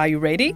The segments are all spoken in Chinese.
Are you ready？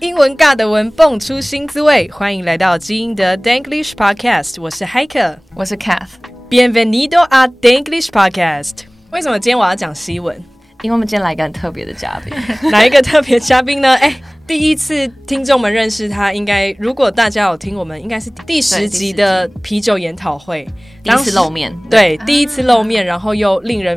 英文尬的文蹦出新滋味，欢迎来到基因的 Danglish Podcast。我是 Hiker，我是 Cath。Bienvenido a Danglish Podcast。为什么今天我要讲西文？因为我们今天来一个很特别的嘉宾。哪一个特别嘉宾呢？哎。第一次听众们认识他，应该如果大家有听，我们应该是第十集的啤酒研讨会，第一次露面，对，第一次露面，然后又令人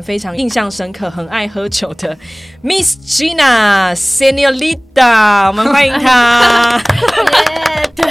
非常印象深刻，很爱喝酒的 Miss Gina Senorita，我们欢迎她。对，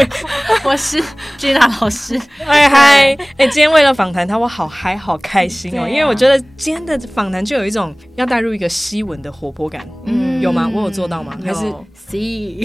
我是 Gina 老师。嗨。嗨，哎，今天为了访谈他，我好嗨，好开心哦，因为我觉得今天的访谈就有一种要带入一个西文的活泼感，嗯，有吗？我有做到吗？还是？C，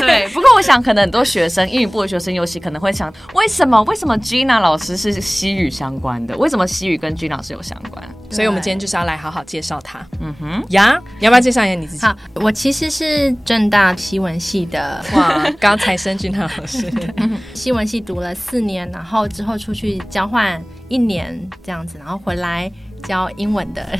对。不过我想，可能很多学生英语部的学生，尤其可能会想，为什么？为什么 Gina 老师是西语相关的？为什么西语跟 Gina 老师有相关？所以我们今天就是要来好好介绍他。嗯哼，呀，你要不要介绍一下你自己？好，我其实是正大西文系的，哇，高材生 Gina 老师，西文系读了四年，然后之后出去交换一年这样子，然后回来教英文的。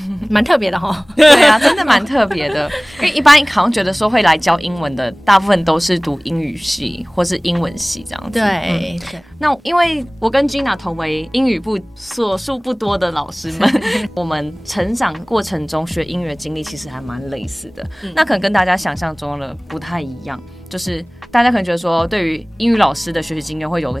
蛮特别的哈，对啊，真的蛮特别的。因为一般好像觉得说会来教英文的，大部分都是读英语系或是英文系这样子。对，嗯、对。那因为我跟 Gina 同为英语部所数不多的老师们，我们成长过程中学英语的经历其实还蛮类似的。嗯、那可能跟大家想象中的不太一样。就是大家可能觉得说，对于英语老师的学习经验会有个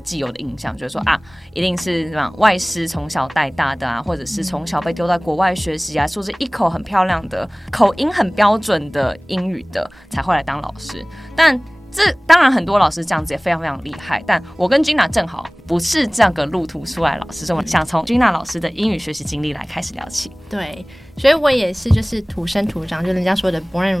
既有的印象，觉得说啊，一定是什么外师从小带大的啊，或者是从小被丢在国外学习啊，说是一口很漂亮的口音很标准的英语的才会来当老师。但这当然很多老师这样子也非常非常厉害，但我跟 Gina 正好不是这样个路途出来老师，所以我想从 Gina 老师的英语学习经历来开始聊起。对。所以我也是，就是土生土长，就人家说的 born and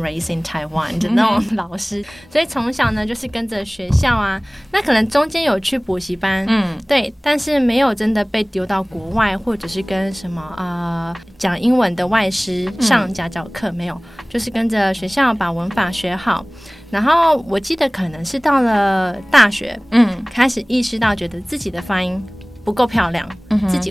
raised in Taiwan 的那种老师。所以从小呢，就是跟着学校啊，那可能中间有去补习班，嗯，对，但是没有真的被丢到国外，或者是跟什么啊讲英文的外师上家教课，没有，就是跟着学校把文法学好。然后我记得可能是到了大学，嗯，开始意识到觉得自己的发音。不够漂亮，嗯、自己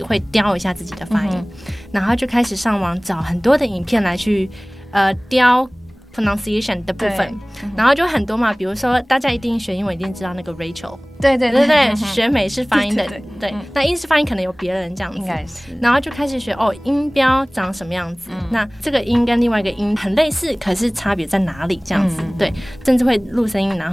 会雕一下自己的发音，嗯、然后就开始上网找很多的影片来去，呃，雕。pronunciation 的部分，然后就很多嘛，比如说大家一定学英文一定知道那个 Rachel，对对对。对，学美式发音的，对，那英式发音可能有别人这样子，应该是，然后就开始学哦，音标长什么样子，那这个音跟另外一个音很类似，可是差别在哪里？这样子，对，甚至会录声音，然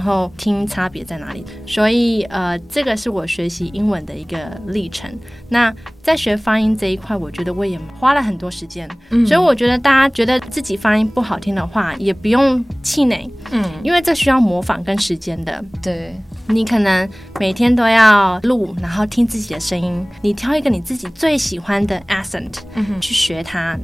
后听差别在哪里。所以呃，这个是我学习英文的一个历程。那在学发音这一块，我觉得我也花了很多时间，所以我觉得大家觉得自己发音不好听的话，也不用气馁，嗯，因为这需要模仿跟时间的。对，你可能每天都要录，然后听自己的声音，你挑一个你自己最喜欢的 accent，嗯，去学它，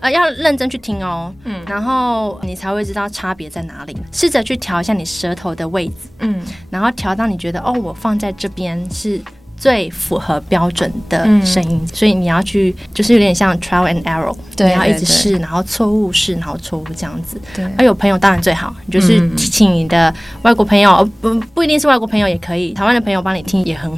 呃，要认真去听哦，嗯，然后你才会知道差别在哪里。试着去调一下你舌头的位置，嗯，然后调到你觉得哦，我放在这边是。最符合标准的声音，嗯、所以你要去，就是有点像 trial and error，对，你要一直试，然后错误试，然后错误这样子。对，而有朋友当然最好，你就是请你的外国朋友，不、嗯、不一定是外国朋友也可以，台湾的朋友帮你听也很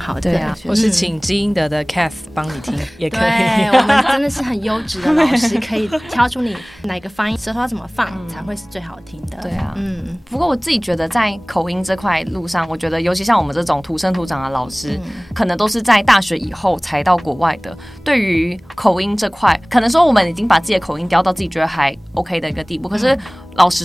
好。对啊，或是请基因德的 Cath 帮你听也可以。对，我们 真的是很优质的老师，可以挑出你哪个发音，舌头要怎么放、嗯、才会是最好听的。对啊，嗯。不过我自己觉得在口音这块路上，我觉得尤其像我们这种土生土长的老师，嗯、可能。都是在大学以后才到国外的。对于口音这块，可能说我们已经把自己的口音雕到自己觉得还 OK 的一个地步。可是老实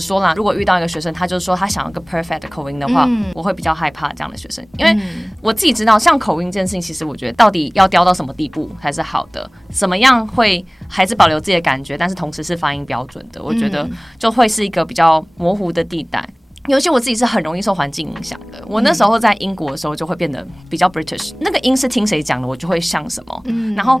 说啦，如果遇到一个学生，他就是说他想要个 perfect 的口音的话，嗯、我会比较害怕这样的学生，因为我自己知道，像口音这件事情，其实我觉得到底要雕到什么地步才是好的？怎么样会还是保留自己的感觉，但是同时是发音标准的？我觉得就会是一个比较模糊的地带。尤其我自己是很容易受环境影响的。我那时候在英国的时候就会变得比较 British，那个音是听谁讲的，我就会像什么。嗯，然后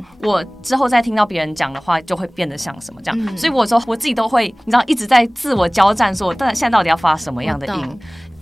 我之后再听到别人讲的话，就会变得像什么这样。嗯，所以我说我自己都会，你知道，一直在自我交战，说，但现在到底要发什么样的音？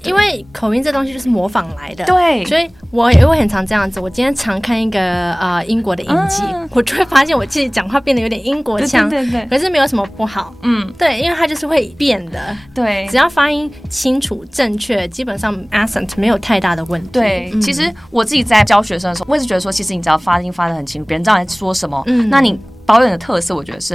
因为口音这东西就是模仿来的，对，所以我也会很常这样子。我今天常看一个呃英国的影集，嗯、我就会发现我自己讲话变得有点英国腔，对，对对对，可是没有什么不好，嗯，对，因为它就是会变的，对，只要发音清楚正确，基本上 accent 没有太大的问题。对，嗯、其实我自己在教学生的时候，我也是觉得说，其实你只要发音发的很清楚，别人知道你在说什么，嗯，那你。保有的特色，我觉得是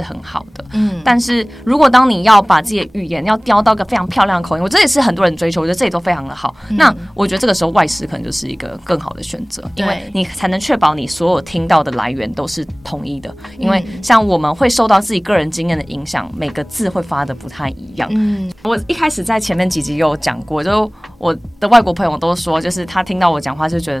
很好的。嗯，但是如果当你要把自己的语言要雕到个非常漂亮的口音，我这也是很多人追求，我觉得这也都非常的好。嗯、那我觉得这个时候外师可能就是一个更好的选择，因为你才能确保你所有听到的来源都是统一的。因为像我们会受到自己个人经验的影响，每个字会发的不太一样。嗯，我一开始在前面几集有讲过，就我的外国朋友都说，就是他听到我讲话就觉得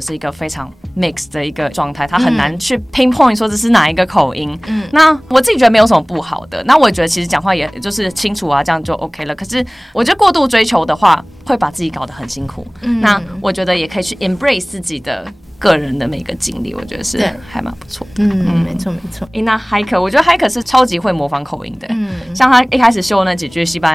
是一个非常 mix 的一个状态，他很难去 pinpoint 说这是哪一个口音。嗯。那我自己觉得没有什么不好的，那我觉得其实讲话也就是清楚啊，这样就 OK 了。可是我觉得过度追求的话，会把自己搞得很辛苦。嗯，那我觉得也可以去 embrace 自己的个人的每一个经历，我觉得是还蛮不错。嗯，嗯，没错没错。诶，那 Heike，我觉得 Heike 是超级会模仿口音的。嗯，像他一开始秀那几句西班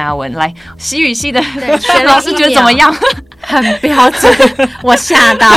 牙文，来西语系的学 老师觉得怎么样？很标准，我吓到。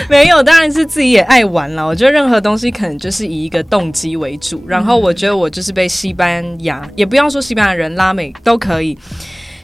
没有，当然是自己也爱玩了。我觉得任何东西可能就是以一个动机为主，然后我觉得我就是被西班牙，也不要说西班牙人，拉美都可以。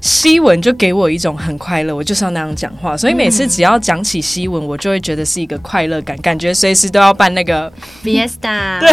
西文就给我一种很快乐，我就是要那样讲话，所以每次只要讲起西文，我就会觉得是一个快乐感，感觉随时都要办那个 Fiesta，对，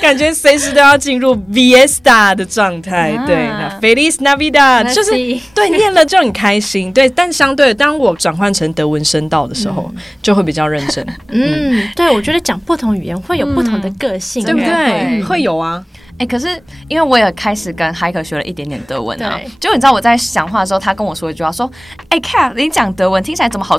感觉随时都要进入 Fiesta 的状态，啊、对，那 Feliz Navidad 就是对念了就很开心，对，但相对当我转换成德文声道的时候，嗯、就会比较认真。嗯，嗯。对，我觉得讲不同语言会有不同的个性，对不对？嗯、会有啊。哎、欸，可是因为我也开始跟 Heike 学了一点点德文啊，就你知道我在讲话的时候，他跟我说一句话，说：“哎、欸、，Kat，你讲德文听起来怎么好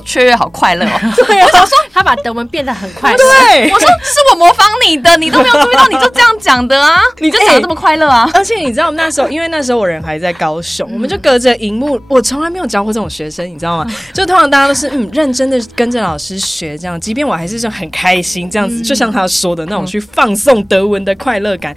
雀跃，好快乐哦。”对啊，我想说他把德文变得很快乐。对，我说是我模仿你的，你都没有注意到，你就这样讲的啊，你就讲得这么快乐啊。而且你知道那时候，因为那时候我人还在高雄，我们就隔着荧幕，我从来没有教过这种学生，你知道吗？就通常大家都是嗯认真的跟着老师学这样，即便我还是就很开心这样子，就像他说的那种去放送德文的快乐感。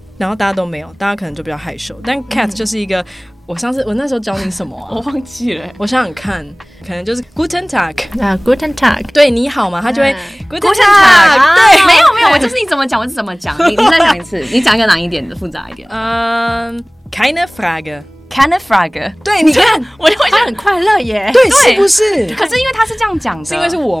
然后大家都没有，大家可能就比较害羞。但 Cat 就是一个，嗯、我上次我那时候教你什么、啊？我忘记了。我想想看，可能就是 Guten Tag 啊，Guten Tag，对你好嘛，他就会 Guten Tag。对，没有没有，我就是你怎么讲我就怎么讲。你你再讲一次，你讲一个难一点的，复杂一点。嗯，Keine Frage，Keine Frage。对，你看，我就会觉得很快乐耶。对，是不是？可是因为他是这样讲的，是因为是我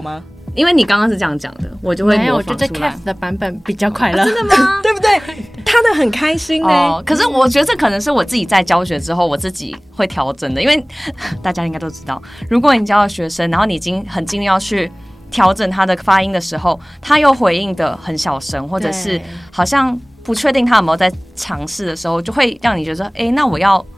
吗？因为你刚刚是这样讲的，我就会。我觉得 Cat 的版本比较快乐，真的吗？对不对？他的很开心呢、欸。可是我觉得这可能是我自己在教学之后，我自己会调整的。因为 大家应该都知道，如果你教了学生，然后你已经很尽力要去调整他的发音的时候，他又回应的很小声，或者是好像不确定他有没有在尝试的时候，就会让你觉得说，哎，那我要。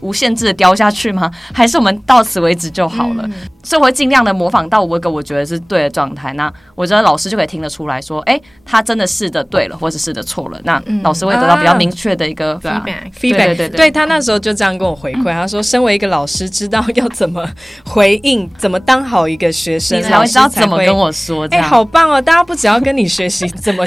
无限制的雕下去吗？还是我们到此为止就好了？嗯、所以我会尽量的模仿到我一个我觉得是对的状态。那我觉得老师就可以听得出来说，哎、欸，他真的试的对了，或者试的错了。那老师会得到比较明确的一个 feedback。对对对，对他那时候就这样跟我回馈，他说，身为一个老师，知道要怎么回应，怎么当好一个学生，你才会知道怎么跟我说。哎、欸，好棒哦！大家不只要跟你学习怎么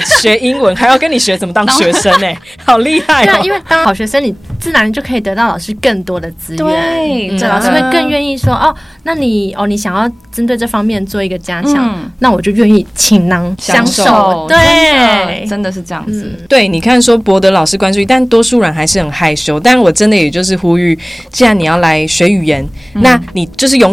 学英文，还要跟你学怎么当学生，哎，好厉害哦！因为当好学生，你自然就可以得到老师更多的资源，对，这老师会更愿意说哦，那你哦，你想要针对这方面做一个加强，那我就愿意倾囊相授，对，真的是这样子。对，你看说博得老师关注，但多数人还是很害羞。但我真的也就是呼吁，既然你要来学语言，那你就是勇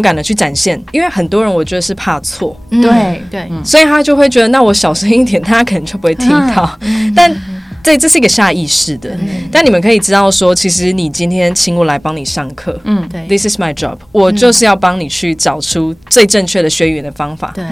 敢的去展现，因为很多人我觉得是怕错，对对，所以他就会觉得，那我小声一点，他可能就不会听到，但。这这是一个下意识的，嗯、但你们可以知道说，其实你今天请我来帮你上课，嗯，对，This is my job，我就是要帮你去找出最正确的学语言的方法，对。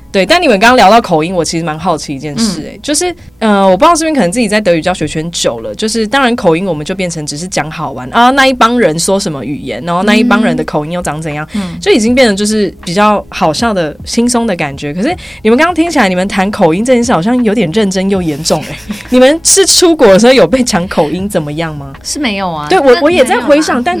对，但你们刚刚聊到口音，我其实蛮好奇一件事，欸，哎、嗯，就是，呃，我不知道是不是可能自己在德语教学圈久了，就是当然口音我们就变成只是讲好玩啊，那一帮人说什么语言，然后那一帮人的口音又长怎样，嗯，就已经变成就是比较好笑的、轻松的感觉。可是你们刚刚听起来，你们谈口音这件事好像有点认真又严重，欸，哎，你们是出国的时候有被讲口音怎么样吗？是没有啊，对我我也在回想，但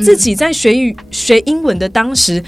自己在学语、嗯、学英文的当时。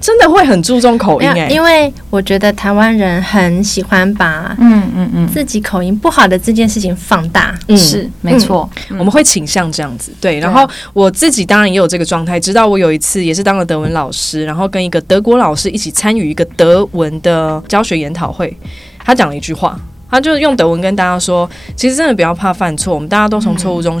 真的会很注重口音哎，因为我觉得台湾人很喜欢把嗯嗯嗯。自己口音不好的这件事情放大，嗯，是没错，我们会倾向这样子对。然后我自己当然也有这个状态，直到我有一次也是当了德文老师，然后跟一个德国老师一起参与一个德文的教学研讨会，他讲了一句话，他就用德文跟大家说，其实真的不要怕犯错，我们大家都从错误中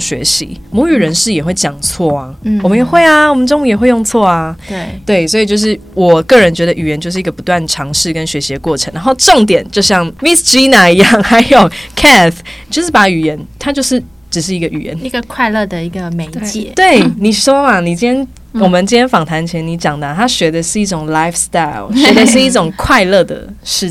学习。嗯、母语人士也会讲错啊，嗯、我们也会啊，我们中文也会用错啊。对对，所以就是我个人觉得语言就是一个不断尝试跟学习的过程。然后重点就像 Miss Gina 一样，还有 Kath，就是把语言，它就是只是一个语言，一个快乐的一个媒介。对，对你说嘛，你今天。我们今天访谈前你讲的、啊，他学的是一种 lifestyle，学的是一种快乐的事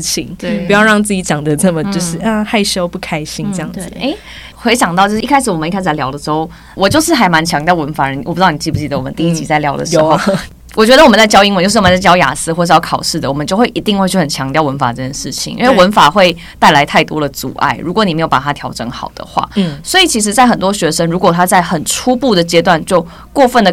情，对，不要让自己讲的这么就是、嗯、啊害羞不开心这样子。哎、嗯，回想到就是一开始我们一开始在聊的时候，我就是还蛮强调文法人，我不知道你记不记得我们第一集在聊的时候。嗯我觉得我们在教英文，就是我们在教雅思或是要考试的，我们就会一定会去很强调文法这件事情，因为文法会带来太多的阻碍。如果你没有把它调整好的话，嗯，所以其实，在很多学生如果他在很初步的阶段就过分的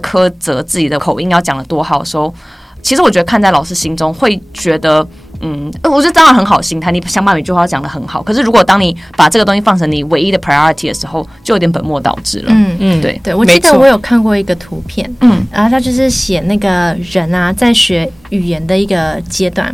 苛责自己的口音要讲得多好的时候，其实我觉得看在老师心中会觉得。嗯，我觉得当然很好心态，你想把每句话讲得很好。可是如果当你把这个东西放成你唯一的 priority 的时候，就有点本末倒置了。嗯嗯，对对，我记得我有看过一个图片，嗯，然后他就是写那个人啊，在学语言的一个阶段。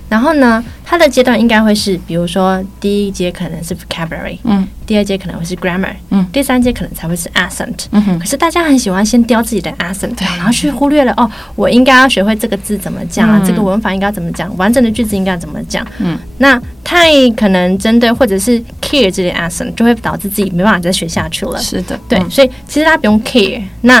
然后呢，它的阶段应该会是，比如说第一阶可能是 vocabulary，嗯，第二阶可能会是 grammar，嗯，第三阶可能才会是 accent，嗯哼。可是大家很喜欢先雕自己的 accent，对，然后去忽略了哦，我应该要学会这个字怎么讲啊，嗯、这个文法应该怎么讲，完整的句子应该怎么讲，嗯。那太可能针对或者是 care 这些 accent，就会导致自己没办法再学下去了。是的，对，嗯、所以其实大家不用 care，那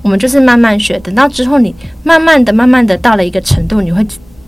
我们就是慢慢学，等到之后你慢慢的、慢慢的到了一个程度，你会。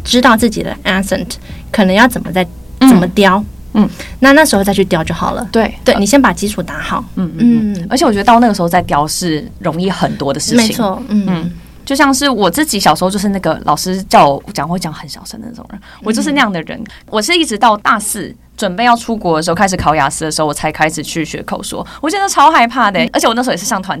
知道自己的 accent 可能要怎么再怎么雕，嗯，那那时候再去雕就好了。对，对你先把基础打好，嗯嗯，嗯，而且我觉得到那个时候再雕是容易很多的事情，没错，嗯，嗯，就像是我自己小时候就是那个老师叫我讲会讲很小声的那种人，我就是那样的人，我是一直到大四。准备要出国的时候，开始考雅思的时候，我才开始去学口说。我真的超害怕的，而且我那时候也是上团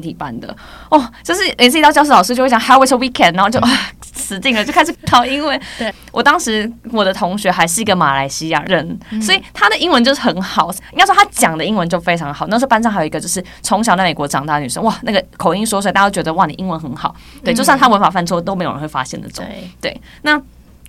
体班的哦，就是每次一到教室，老师就会讲 How was your weekend，然后就啊 死定了，就开始考英文。对，我当时我的同学还是一个马来西亚人，所以他的英文就是很好，应该说他讲的英文就非常好。那时候班上还有一个就是从小在美国长大的女生，哇，那个口音说出来，大家都觉得哇，你英文很好。对，就算他文法犯错，都没有人会发现那种。对，那。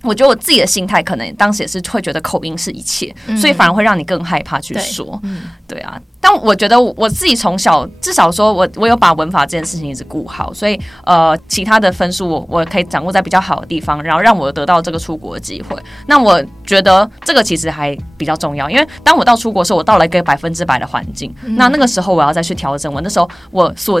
我觉得我自己的心态可能当时也是会觉得口音是一切，嗯、所以反而会让你更害怕去说。对，嗯、对啊。但我觉得我自己从小至少说我我有把文法这件事情一直顾好，所以呃其他的分数我我可以掌握在比较好的地方，然后让我得到这个出国的机会。那我觉得这个其实还比较重要，因为当我到出国的时候，我到了一个百分之百的环境，嗯、那那个时候我要再去调整。我那时候我所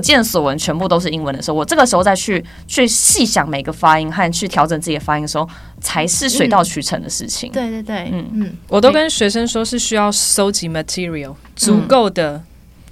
见所闻全部都是英文的时候，我这个时候再去去细想每个发音和去调整自己的发音的时候，才是水到渠成的事情。嗯、对对对，嗯嗯，我都跟学生说是需要收集 material 足够的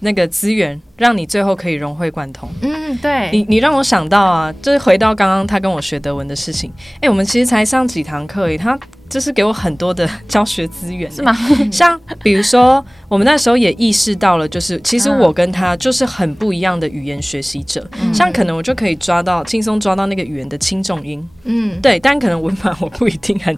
那个资源，让你最后可以融会贯通。嗯，对，你你让我想到啊，就是回到刚刚他跟我学德文的事情。哎，我们其实才上几堂课而已，他。就是给我很多的教学资源，是吗？像比如说，我们那时候也意识到了，就是其实我跟他就是很不一样的语言学习者。嗯、像可能我就可以抓到轻松抓到那个语言的轻重音，嗯，对。但可能文法我不一定很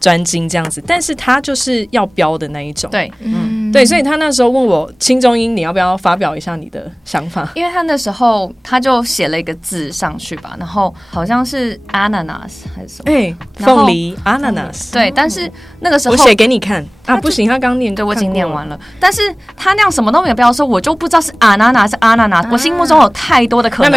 专精这样子，但是他就是要标的那一种，对，嗯，对。所以他那时候问我轻重音，你要不要发表一下你的想法？因为他那时候他就写了一个字上去吧，然后好像是 ananas 还是什么？哎，凤梨 ananas，对。但是那个时候我写给你看啊，不行，他刚念，对，我已经念完了。但是他那样什么都没有标，说我就不知道是阿娜娜是阿娜娜。我心目中有太多的可能性。那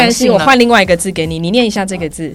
没关系，我换另外一个字给你，你念一下这个字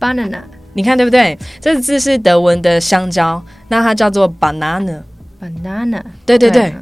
，banana。你看对不对？这个字是德文的香蕉，那它叫做 banana。banana。对对对，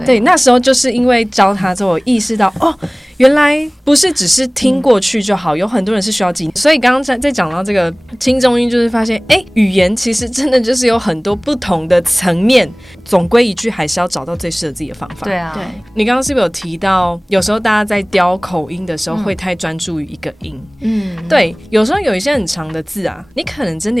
对。那时候就是因为教他之后，我意识到哦。原来不是只是听过去就好，嗯、有很多人是需要记。所以刚刚在在讲到这个轻中音，就是发现，哎，语言其实真的就是有很多不同的层面。总归一句，还是要找到最适合自己的方法。对啊，对。你刚刚是不是有提到，有时候大家在雕口音的时候，会太专注于一个音？嗯，对。有时候有一些很长的字啊，你可能真的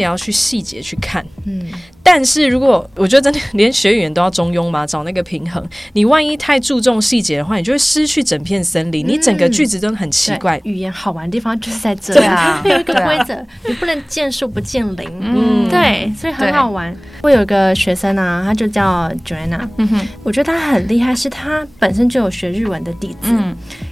要去细节去看。嗯。但是如果我觉得真的连学语言都要中庸嘛，找那个平衡。你万一太注重细节的话，你就会失去整片森林。你整个句子都很奇怪。语言好玩的地方就是在这里，它会 有一个规则，你不能见树不见林。嗯，对，所以很好玩。我有一个学生啊，他就叫 Joanna。嗯哼，我觉得他很厉害，是他本身就有学日文的底子。嗯，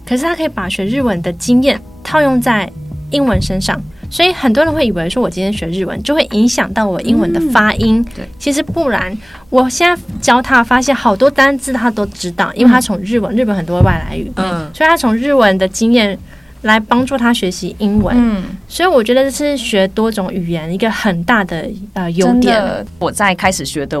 可是他可以把学日文的经验套用在英文身上。所以很多人会以为说，我今天学日文就会影响到我英文的发音。嗯、对，其实不然。我现在教他，发现好多单字他都知道，因为他从日文，日本很多外来语，嗯，所以他从日文的经验。来帮助他学习英文，嗯，所以我觉得这是学多种语言一个很大的呃优点。我在开始学德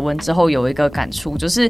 文之后，有一个感触，就是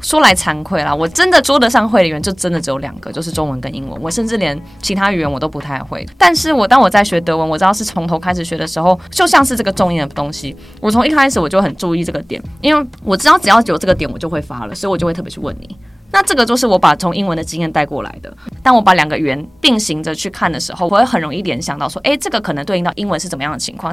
说来惭愧啦，我真的说得上会的语言就真的只有两个，就是中文跟英文。我甚至连其他语言我都不太会。但是我当我在学德文，我知道是从头开始学的时候，就像是这个重音的东西，我从一开始我就很注意这个点，因为我知道只要有这个点，我就会发了，所以我就会特别去问你。那这个就是我把从英文的经验带过来的。当我把两个语言并行着去看的时候，我会很容易联想到说，诶，这个可能对应到英文是怎么样的情况？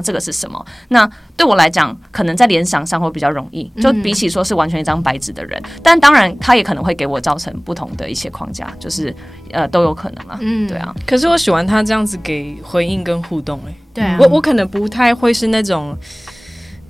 这个是什么？那对我来讲，可能在联想上会比较容易，就比起说是完全一张白纸的人。但当然，他也可能会给我造成不同的一些框架，就是呃都有可能啊。嗯，对啊。可是我喜欢他这样子给回应跟互动，诶，对啊，我我可能不太会是那种。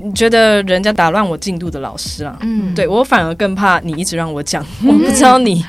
你觉得人家打乱我进度的老师啊？嗯，对我反而更怕你一直让我讲，嗯、我不知道你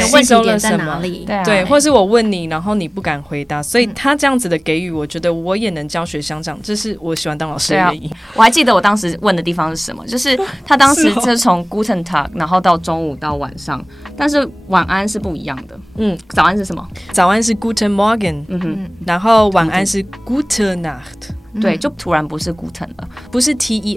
吸收了什么。对，对，对，或是我问你，然后你不敢回答，所以他这样子的给予，我觉得我也能教学相长，这是我喜欢当老师的原因。我还记得我当时问的地方是什么，就是他当时 是从 Guten Tag，然后到中午到晚上，但是晚安是不一样的。嗯，早安是什么？早安是 Guten Morgen，嗯哼，然后晚安是 Gute Nacht。对，就突然不是 Guten 了，不是 T E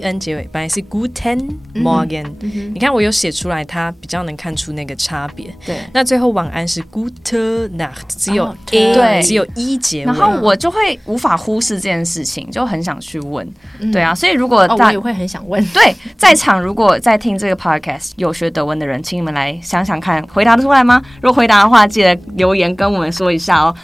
N 结尾，本来是 Guten Morgen。你看我有写出来，它比较能看出那个差别。对，那最后晚安是 Gute Nacht，只有 A，对，只有 E 结尾。然后我就会无法忽视这件事情，就很想去问。对啊，所以如果大我也会很想问。对，在场如果在听这个 Podcast 有学德文的人，请你们来想想看，回答得出来吗？如果回答的话，记得留言跟我们说一下哦。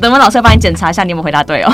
德文老师要帮你检查一下，你有没有回答对哦。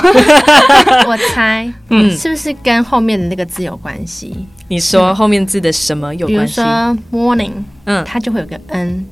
我猜。嗯，是不是跟后面的那个字有关系？你说后面字的什么有关系？比如说 morning，嗯，它就会有个 n，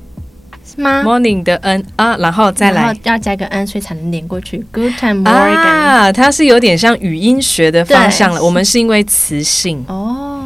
是吗？morning 的 n 啊，然后再来，然后要加个 n，所以才能连过去。Good time Morgan 啊，它是有点像语音学的方向了。我们是因为词性哦，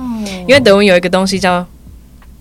因为德文有一个东西叫，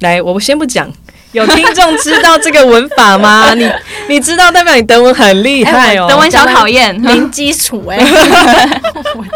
来，我先不讲。有听众知道这个文法吗？你你知道代表你德文很厉害哦，德文小考验零基础哎。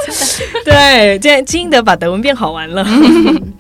对，现在金德把德文变好玩了。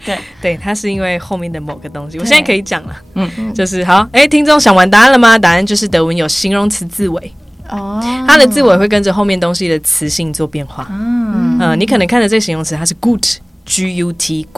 对对，它是因为后面的某个东西，我现在可以讲了。嗯，就是好。哎，听众想完答案了吗？答案就是德文有形容词字尾哦，它的字尾会跟着后面东西的词性做变化。嗯嗯，你可能看的这个形容词它是 gut，G U T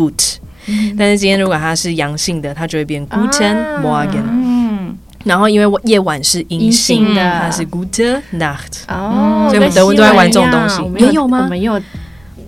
但是今天如果它是阳性的，它就会变 Guten Morgen。嗯，然后因为夜晚是阴性的，它是 Gute Nacht。哦，所以我们德文都在玩这种东西，也有吗？我们有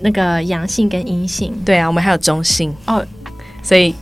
那个阳性跟阴性。对啊，我们还有中性。哦，所以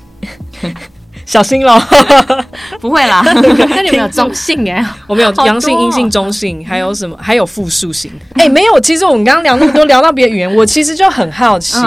小心喽，不会啦。那你们有中性哎？我们有阳性、阴性、中性，还有什么？还有复数型。哎，没有。其实我们刚刚聊那么多，聊到别的语言，我其实就很好奇。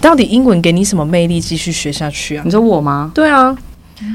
到底英文给你什么魅力继续学下去啊？你说我吗？对啊，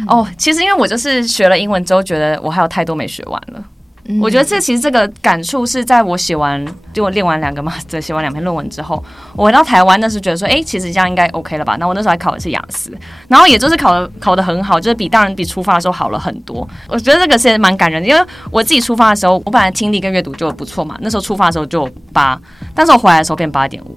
哦，其实因为我就是学了英文之后，觉得我还有太多没学完了。嗯、我觉得这其实这个感触是在我写完，就我练完两个嘛，这写完两篇论文之后，我回到台湾那时候觉得说，哎、欸，其实这样应该 OK 了吧？那我那时候还考的是雅思，然后也就是考的考的很好，就是比当然比出发的时候好了很多。我觉得这个是蛮感人的，因为我自己出发的时候，我本来听力跟阅读就不错嘛，那时候出发的时候就八，但是我回来的时候变八点五，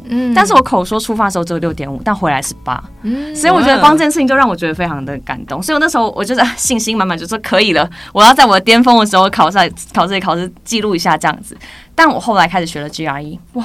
嗯，但是我口说出发的时候只有六点五，但回来是八，嗯，所以我觉得光这件事情就让我觉得非常的感动，所以我那时候我就是信心满满，就说可以了，我要在我的巅峰的时候考上考这里考试记。录一下这样子，但我后来开始学了 GRE，哇！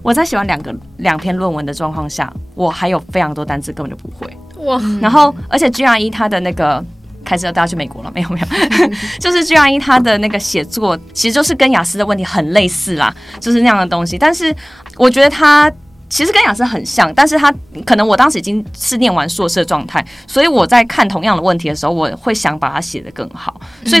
我在写完两个两篇论文的状况下，我还有非常多单词根本就不会哇！然后，而且 GRE 它的那个开始要带他去美国了，没有没有，就是 GRE 它的那个写作其实就是跟雅思的问题很类似啦，就是那样的东西，但是我觉得它。其实跟雅思很像，但是他可能我当时已经是念完硕士的状态，所以我在看同样的问题的时候，我会想把它写得更好。所以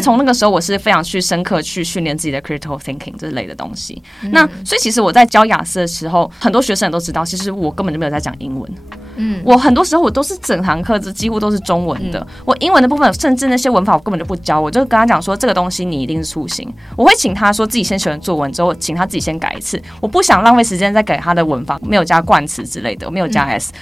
从那个时候，我是非常去深刻去训练自己的 critical thinking 这类的东西。那所以其实我在教雅思的时候，很多学生都知道，其实我根本就没有在讲英文。嗯，我很多时候我都是整堂课这几乎都是中文的，我英文的部分甚至那些文法我根本就不教，我就跟他讲说这个东西你一定是粗心，我会请他说自己先写完作文之后，请他自己先改一次，我不想浪费时间再给他的文法没有有加冠词之类的，我没有加 s，、嗯、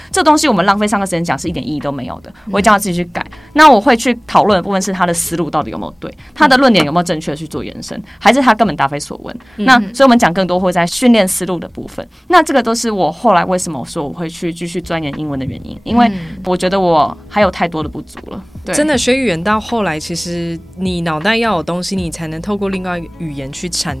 这东西我们浪费上课时间讲是一点意义都没有的。我会叫他自己去改。那我会去讨论的部分是他的思路到底有没有对，他的论点有没有正确的去做延伸，还是他根本答非所问。那所以我们讲更多会在训练思路的部分。那这个都是我后来为什么说我会去继续钻研英文的原因，因为我觉得我还有太多的不足了。对，真的学语言到后来，其实你脑袋要有东西，你才能透过另外一个语言去产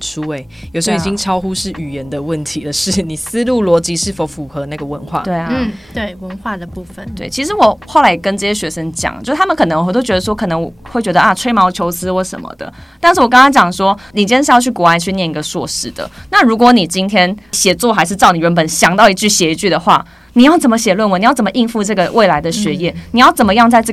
出。哎，有时候已经超乎是语言的问题了，是你思路逻辑是否符合那个文化？对啊，嗯，对文化的部分。对，其实我后来跟这些学生讲，就他们可能我都觉得说，可能会觉得啊，吹毛求疵或什么的。但是我刚刚讲说，你今天是要去国外去念一个硕士的，那如果你今天写作还是照你原本想到一句写一句的话。你要怎么写论文？你要怎么应付这个未来的学业？嗯、你要怎么样在这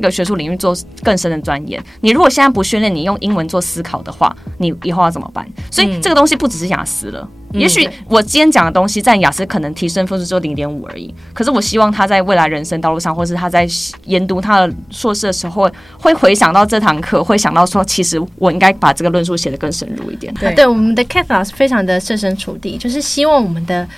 个学术领域做更深的钻研？你如果现在不训练你用英文做思考的话，你以后要怎么办？所以这个东西不只是雅思了。嗯、也许我今天讲的东西在雅思可能提升分数只有零点五而已。可是我希望他在未来人生道路上，或是他在研读他的硕士的时候，会回想到这堂课，会想到说，其实我应该把这个论述写得更深入一点。对，对，我们的 Kate 老师非常的设身处地，就是希望我们的。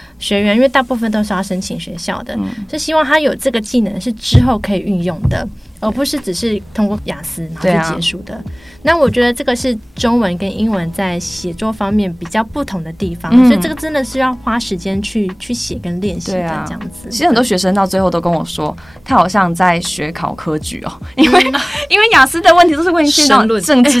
学员因为大部分都是要申请学校的，是希望他有这个技能是之后可以运用的。而不是只是通过雅思然后就结束的。啊、那我觉得这个是中文跟英文在写作方面比较不同的地方，嗯、所以这个真的是要花时间去去写跟练习的这样子。其实很多学生到最后都跟我说，他好像在学考科举哦，因为、嗯、因为雅思的问题都是问一些政治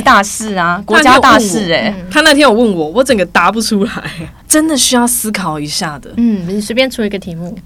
大事啊、欸、国家大事哎、欸。他那天有问我，我整个答不出来，真的需要思考一下的。嗯，你随便出一个题目。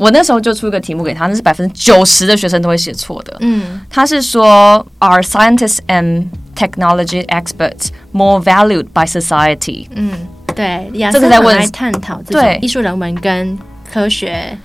我那时候就出一个题目给他，那是百分之九十的学生都会写错的。嗯，他是说，Are scientists and technology experts more valued by society？嗯，对，这个在问来探讨这种艺术人文跟科学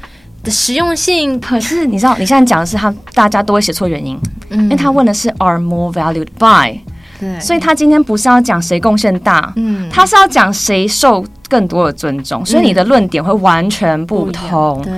的实用性。可是你知道，你现在讲的是他大家都会写错原因，嗯，因为他问的是 Are more valued by？对，所以他今天不是要讲谁贡献大，嗯，他是要讲谁受更多的尊重，所以你的论点会完全不同。对，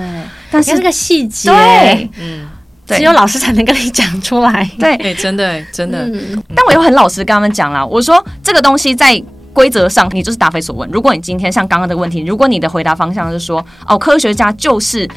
但是这个细节，对，嗯，只有老师才能跟你讲出来。对，哎，真的，真的。但我又很老实跟他们讲了，我说这个东西在规则上你就是答非所问。如果你今天像刚刚的问题，如果你的回答方向是说哦，科学家就是。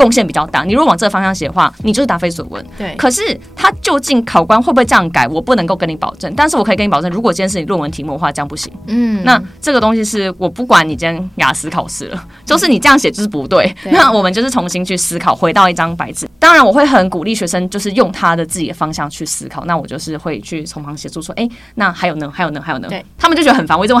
贡献比较大，你如果往这个方向写的话，你就是答非所问。对，可是他究竟考官会不会这样改，我不能够跟你保证。但是我可以跟你保证，如果今天是你论文题目的话，这样不行。嗯，那这个东西是我不管你今天雅思考试了，就是你这样写就是不对。对，那我们就是重新去思考，回到一张白纸。当然，我会很鼓励学生，就是用他的自己的方向去思考。那我就是会去从旁协助说，哎、欸，那还有呢？还有呢？还有呢？对，他们就觉得很烦，为什么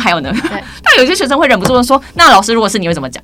还有呢？对，但有些学生会忍不住的说，那老师如果是你会怎么讲？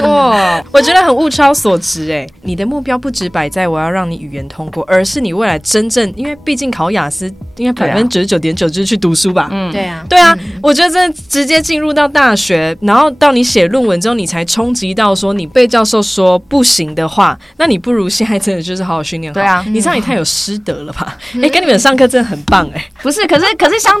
哇，我觉得很物超所值哎、欸，你的目标不止摆在我要让你语言通过，而是你未来真正，因为毕竟考雅思，应该百分之九十九点九就是去读书吧？嗯，对啊，对啊，嗯、我觉得这直接进入到大学，然后到你写论文之后，你才冲击到说你被教授说不行的话，那你不如现在真的就是好好训练。对啊，你这样也太有师德了吧？哎、嗯，跟你们上课真的很棒哎、欸。不是，可是可是相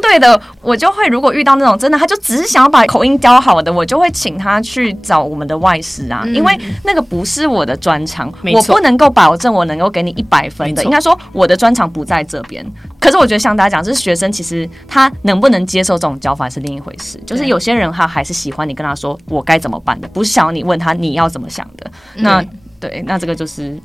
对的，我就会如果遇到那种真的，他就只是想要把口音教好的，我就会请他去找我们的外师啊，嗯、因为那个不是我的专长，没错，我不能够保证我能够给你一百分的。应该说我的专长不在这边。可是我觉得像大家讲，就是学生其实他能不能接受这种教法是另一回事。就是有些人他还是喜欢你跟他说我该怎么办的，不是想要你问他你要怎么想的。那。嗯对，那这个就是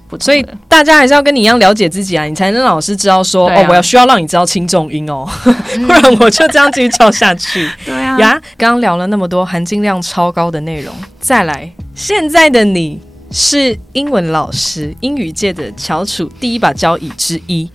不，所以大家还是要跟你一样了解自己啊，你才能让老师知道说，啊、哦，我要需要让你知道轻重音哦，不然我就这样继续教下去。对啊，呀，刚刚聊了那么多含金量超高的内容，再来，现在的你是英文老师，英语界的翘楚，第一把交椅之一。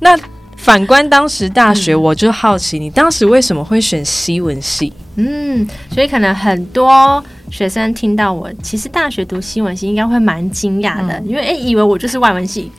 那反观当时大学，我就好奇，你当时为什么会选西文系？嗯，所以可能很多。学生听到我其实大学读西文系，应该会蛮惊讶的，嗯、因为诶、欸，以为我就是外文系，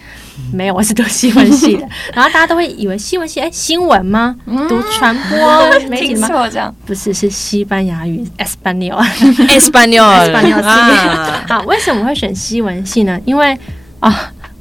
没有，我是读新闻系的。然后大家都会以为新闻系诶、欸，新闻吗？嗯、读传播 媒体吗？这样不是，是西班牙语 Espanol，Espanol，Espanol 好，为什么会选新闻系呢？因为啊、哦，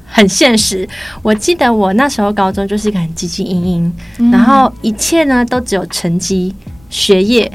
很现实。我记得我那时候高中就是一个很汲汲营营，嗯、然后一切呢都只有成绩、学业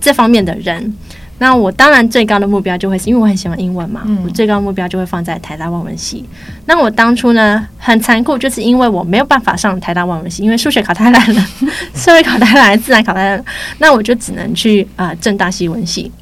这方面的人。那我当然最高的目标就会是因为我很喜欢英文嘛，嗯、我最高的目标就会放在台大外文系。那我当初呢很残酷，就是因为我没有办法上台大外文系，因为数学考太烂了，社会考太烂，自然考太烂，那我就只能去啊、呃、政大西文系。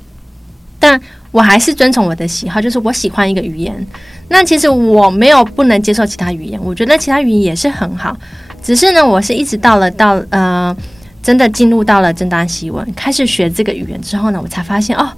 但我还是遵从我的喜好，就是我喜欢一个语言。那其实我没有不能接受其他语言，我觉得其他语言也是很好。只是呢，我是一直到了到呃，真的进入到了正大西文，开始学这个语言之后呢，我才发现哦，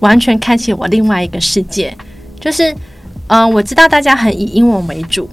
完全开启我另外一个世界。就是嗯、呃，我知道大家很以英文为主，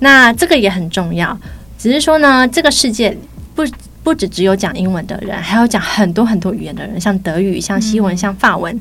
那这个也很重要。只是说呢，这个世界不不只只有讲英文的人，还有讲很多很多语言的人，像德语、像西文、像法文。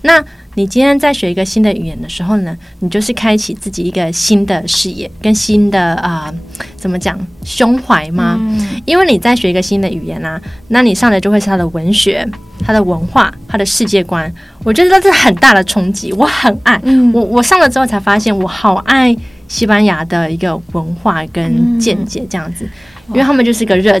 那你今天在学一个新的语言的时候呢，你就是开启自己一个新的视野跟新的啊、呃，怎么讲胸怀吗？嗯、因为你在学一个新的语言啊，那你上来就会是他的文学、他的文化、他的世界观。我觉得这是很大的冲击，我很爱。嗯、我我上了之后才发现，我好爱西班牙的一个文化跟见解这样子。因为他们就是一个热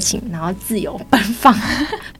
情，然后自由奔放，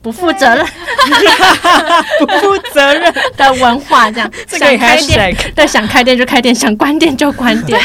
不负责任，不负责任的文化，这样想开店，对，想开店就开店，想关店就关店。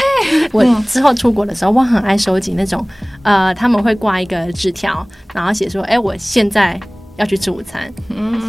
我之后出国的时候，我很爱收集那种，呃，他们会挂一个纸条，然后写说，哎，我现在要去吃午餐，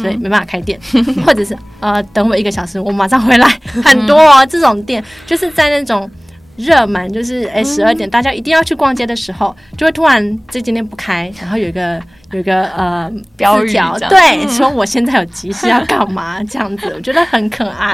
所以没办法开店，或者是呃，等我一个小时，我马上回来。很多哦，这种店就是在那种。热门就是哎，十二点大家一定要去逛街的时候，就会突然这间店不开，然后有一个有一个呃标语，对，说我现在有急事要干嘛这样子，我觉得很可爱，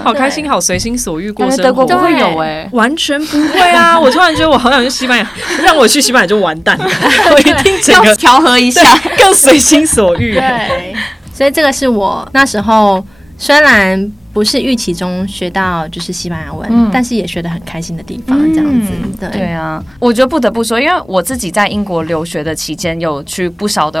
好开心，好随心所欲过生活。德国不会有哎，完全不会啊！我突然觉得我好想去西班牙，让我去西班牙就完蛋了，我一定整个调和一下，更随心所欲。对，所以这个是我那时候虽然。不是预期中学到就是西班牙文，嗯、但是也学得很开心的地方，这样子。嗯、对对啊，我觉得不得不说，因为我自己在英国留学的期间，有去不少的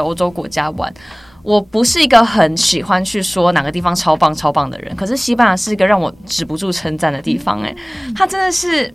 欧洲国家玩。我不是一个很喜欢去说哪个地方超棒超棒的人，可是西班牙是一个让我止不住称赞的地方。哎，它真的是。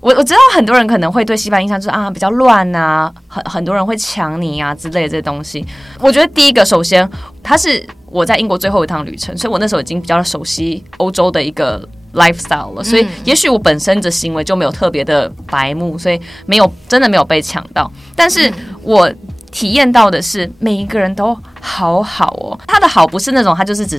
我我知道很多人可能会对西班牙印象就是啊比较乱啊，很很多人会抢你啊之类的这些东西。我觉得第一个，首先它是我在英国最后一趟旅程，所以我那时候已经比较熟悉欧洲的一个 lifestyle 了，所以也许我本身的行为就没有特别的白目，所以没有真的没有被抢到。但是我。体验到的是每一个人都好好哦，他的好不是那种他就是只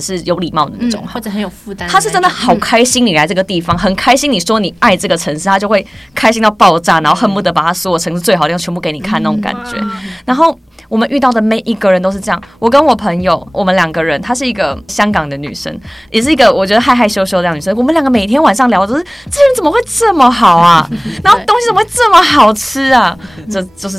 是有礼貌的那种，或者很有负担。他是真的好开心你来这个地方，很开心你说你爱这个城市，他就会开心到爆炸，然后恨不得把他所有城市最好的地方全部给你看那种感觉，然后。我们遇到的每一个人都是这样。我跟我朋友，我们两个人，她是一个香港的女生，也是一个我觉得害害羞羞的女生。我们两个每天晚上聊，就是这人怎么会这么好啊？然后东西怎么会这么好吃啊？这就是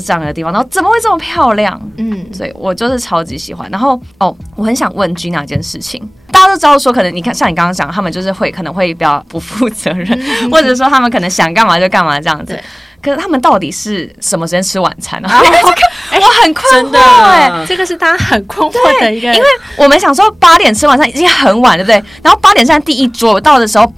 这样的地方。然后怎么会这么漂亮？嗯，所以我就是超级喜欢。然后哦，我很想问 Gina 一件事情。大家都知道说，可能你看像你刚刚讲，他们就是会可能会比较不负责任，或者说他们可能想干嘛就干嘛这样子。可是他们到底是什么时间吃晚餐呢？我很困惑哎，这个是大家很困惑的一个，因为我们想说八点吃晚餐已经很晚，对不对？然后八点现在第一桌到的时候。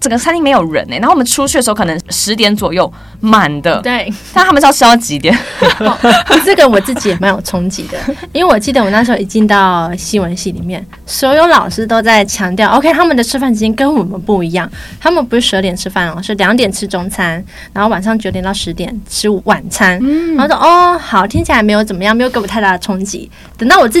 整个餐厅没有人呢、欸，然后我们出去的时候可能十点左右满的。对，但他们是要吃到几点？哦、这个我自己也蛮有冲击的，因为我记得我那时候一进到新闻系里面，所有老师都在强调，OK，他们的吃饭时间跟我们不一样，他们不是十二点吃饭哦，是两点吃中餐，然后晚上九点到十点吃晚餐。嗯，然后说哦，好，听起来没有怎么样，没有给我太大的冲击。等到我自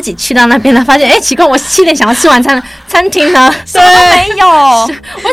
己去到那边呢，发现哎，奇怪，我七点想要吃晚餐的餐厅呢，什么都没有。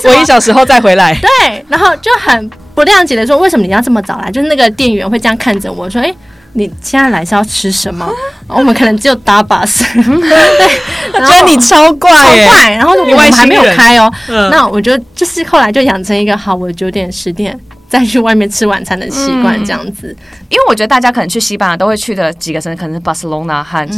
我一小时后再回来，对，然后就很不谅解的说：“为什么你要这么早来？”就是那个店员会这样看着我说：“哎，你现在来是要吃什么？我们可能只有 tapas。”对，我觉得你超怪，超怪。然后我们还没有开哦，那我就就是后来就养成一个好，我九点十点。再去外面吃晚餐的习惯，这样子，因为我觉得大家可能去西班牙都会去的几个城市，可能是巴塞隆纳和就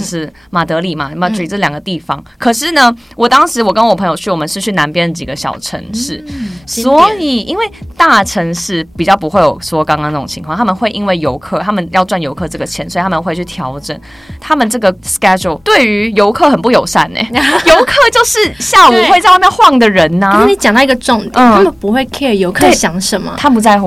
是马德里嘛，马德里这两个地方。可是呢，我当时我跟我朋友去，我们是去南边几个小城市，所以因为大城市比较不会有说刚刚那种情况，他们会因为游客，他们要赚游客这个钱，所以他们会去调整。他们这个 schedule，对于游客很不友善呢。游客就是下午会在外面晃的人呐。跟你讲到一个重点，他们不会 care 游客想什么，他不在乎。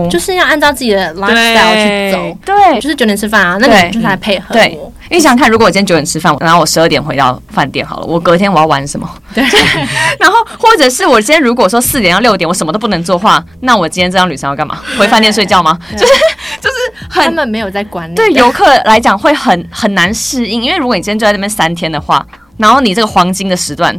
就是要按照自己的 lifestyle 去走，对，就是九点吃饭啊，那你就是来配合我。对，因为你想想看，如果我今天九点吃饭，然后我十二点回到饭店好了，我隔天我要玩什么？对，然后或者是我今天如果说四点到六点我什么都不能做的话，那我今天这趟旅程要干嘛？回饭店睡觉吗？就是就是很他们没有在管理，对游客来讲会很很难适应，因为如果你今天就在那边三天的话，然后你这个黄金的时段。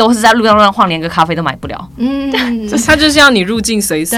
都是在路上乱晃，连个咖啡都买不了。嗯，他就是要你入境随俗，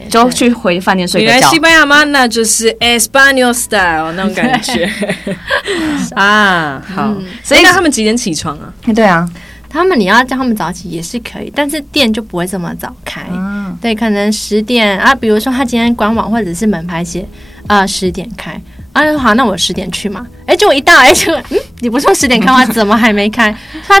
就去回饭店睡觉。你来西班牙吗？那就是 Espanol style 那种感觉 啊。好，所以那他们几点起床啊？对啊。他们你要叫他们早起也是可以，但是店就不会这么早开。嗯、对，可能十点啊，比如说他今天官网或者是门牌写啊十点开，啊好，那我十点去嘛。哎，就我一到哎就嗯，你不说十点开吗，怎么还没开？他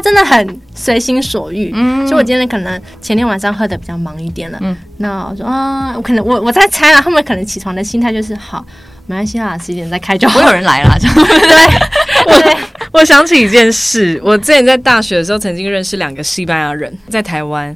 真的很随心所欲。嗯，所以我今天可能前天晚上喝的比较忙一点了。嗯，那我说啊，我可能我我在猜了，他们可能起床的心态就是好。没关系啦，十一点再开就好。会有人来了，对。我我想起一件事，我之前在大学的时候曾经认识两个西班牙人，在台湾，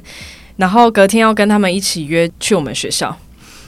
然后隔天要跟他们一起约去我们学校。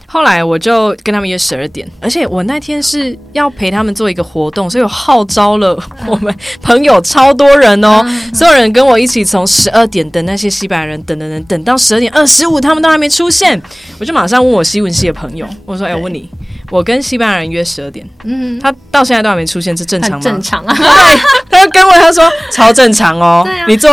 后来我就跟他们约十二点，而且我那天是要陪他们做一个活动，所以我号召了我们朋友超多人哦，所有人跟我一起从十二点等那些西班牙人等等等，等到十二点二十五，他们都还没出现，我就马上问我西文系的朋友，我说：“哎，我问你。”我跟西班牙人约十二点，嗯，他到现在都还没出现，是正常吗？正常啊，对，他就跟我他说超正常哦，啊、你做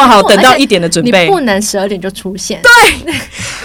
好等到一点的准备，你不能十二点就出现。对，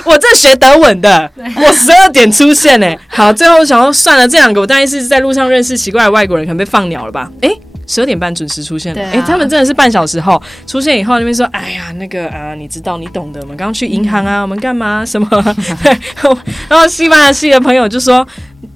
我这学德文的，我十二点出现呢。好，最后我想说算了，这两个我当然是在路上认识奇怪的外国人，可能被放鸟了吧？哎。十二点半准时出现了，哎、啊欸，他们真的是半小时后出现以后，那边说，哎呀，那个啊，你知道，你懂的，我们刚刚去银行啊，我们干嘛？什么？然后西班牙系的朋友就说。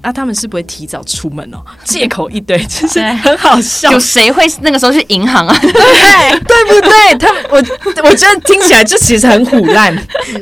啊，他们是不会提早出门哦，借口一堆，就是很好笑。有谁会那个时候去银行啊？对对不对？他们我我觉得听起来就其实很虎烂，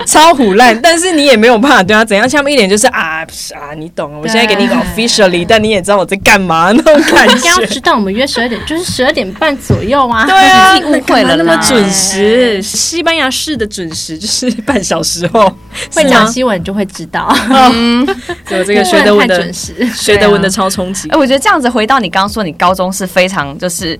超虎烂。但是你也没有办法对他怎样，下面一点就是啊啊，你懂，我现在给你搞 officially，但你也知道我在干嘛那种感觉。你要知道，我们约十二点，就是十二点半左右啊。对啊，你误会了，那么准时，西班牙式的准时就是半小时后。会讲西文就会知道，嗯，有这个学德文的。学德文的超冲击，哎，我觉得这样子回到你刚刚说，你高中是非常就是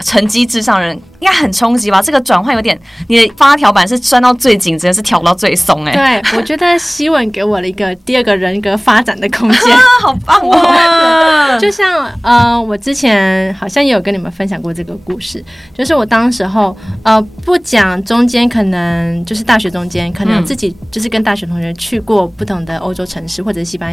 成绩至上人，应该很冲击吧？这个转换有点，你的发条板是拴到最紧，真的是调到最松，哎。对，我觉得西文给我了一个第二个人格发展的空间，好棒哦！就像呃，我之前好像也有跟你们分享过这个故事，就是我当时候呃，不讲中间可能就是大学中间可能自己就是跟大学同学去过不同的欧洲城市或者西班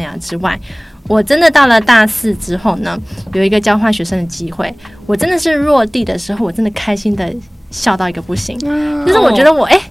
牙之外。我真的到了大四之后呢，有一个交换学生的机会，我真的是落地的时候，我真的开心的笑到一个不行。就是我觉得我哎、欸，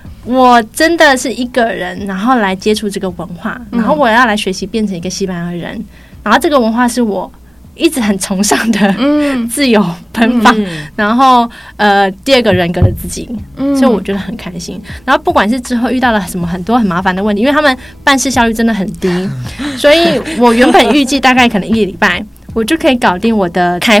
我真的是一个人，然后来接触这个文化，然后我要来学习变成一个西班牙人，然后这个文化是我。一直很崇尚的，自由奔放，嗯、然后呃，第二个人格的自己，嗯、所以我觉得很开心。然后不管是之后遇到了什么很多很麻烦的问题，因为他们办事效率真的很低，所以我原本预计大概可能一个礼拜。我就可以搞定我的开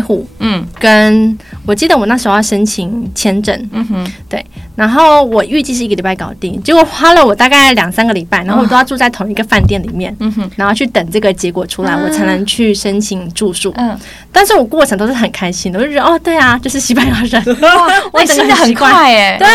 户，嗯，跟我记得我那时候要申请签证，嗯哼，对，然后我预计是一个礼拜搞定，结果花了我大概两三个礼拜，然后我都要住在同一个饭店里面，嗯哼，然后去等这个结果出来，我才能去申请住宿，嗯，但是我过程都是很开心的，我就觉得哦，对啊，就是西班牙人，哇，我真的很快哎，对，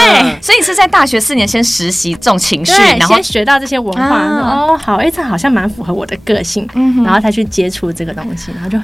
所以你是在大学四年先实习这种情绪，然后先学到这些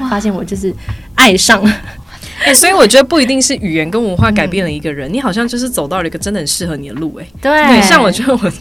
发现我就是爱上。了，哎，所以我觉得不一定是语言跟文化改变了一个人，你好像就是走到了一个真的很适合你的路，哎，对，像我觉得我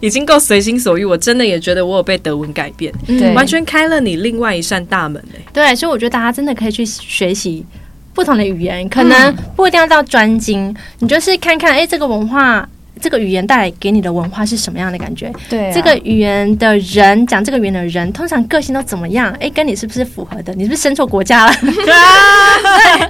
已经够随心所欲，我真的也觉得我有被德文改变，对，完全开了你另外一扇大门，哎，对，所以我觉得大家真的可以去学习不同的语言，可能不一定要到专精，你就是看看，哎，这个文化。这个语言带来给你的文化是什么样的感觉？对、啊，这个语言的人讲这个语言的人，通常个性都怎么样？哎，跟你是不是符合的？你是不是生错国家了？对啊，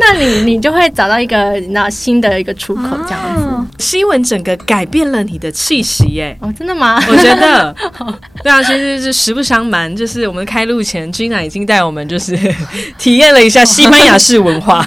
那你你就会找到一个那新的一个出口，这样子。啊、西文整个改变了你的气息，耶！哦，真的吗？我觉得，对啊，其实是实不相瞒，就是我们开录前，Gina 已经带我们就是 体验了一下西班牙式文化。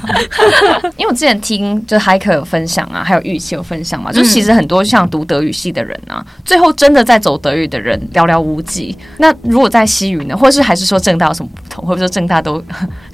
因为我之前听就海可有分享啊，还有玉琪有分享嘛，就是。其实很多像读德语系的人啊，最后真的在走德语的人寥寥无几。那如果在西语呢，或是还是说正大有什么不同？或者说正大都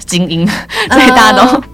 精英，所以大家都、呃、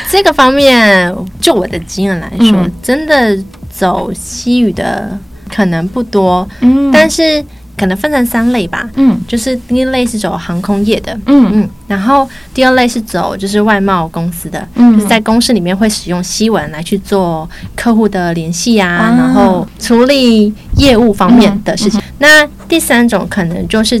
这个方面，就我的经验来说，嗯、真的走西语的可能不多。嗯，但是可能分成三类吧。嗯，就是第一类是走航空业的，嗯。嗯，然后第二类是走就是外贸公司的，嗯，就是在公司里面会使用西文来去做客户的联系啊，啊。然后处理业务方面的事情。嗯嗯、那第三种可能就是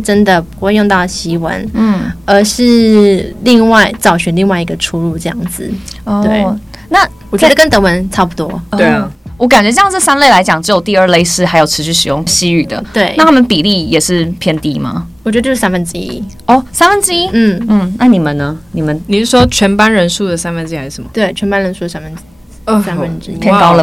真的不会用到西文，嗯，而是另外找寻另外一个出路这样子。哦，对，那我觉得跟德文差不多。对啊。我感觉这样这三类来讲，只有第二类是还有持续使用西语的。对，那他们比例也是偏低吗？我觉得就是三分之一哦，三分之一。嗯嗯，那你们呢？你们你是说全班人数的三分之一还是什么？对，全班人数的三分之一。呃，三分之一偏高了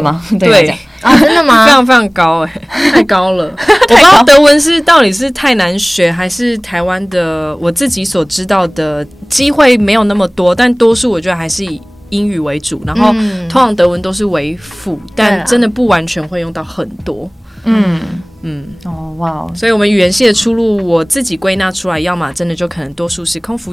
吗？对啊，真的吗？非常非常高哎，太高了。我不知道德文是到底是太难学，还是台湾的我自己所知道的机会没有那么多，但多数我觉得还是以。英语为主，然后通常德文都是为辅，嗯、但真的不完全会用到很多。嗯。嗯，哦哇，所以我们语言系的出路，我自己归纳出来，要么真的就可能多数是空服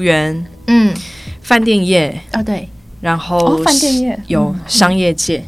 员，嗯，饭店业啊、哦、对，然后饭店业。有商业界，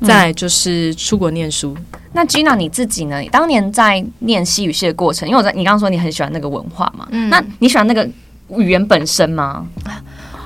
嗯、再就是出国念书。那 Gina 你自己呢？你当年在念西语系的过程，因为我在你刚刚说你很喜欢那个文化嘛，嗯，那你喜欢那个语言本身吗？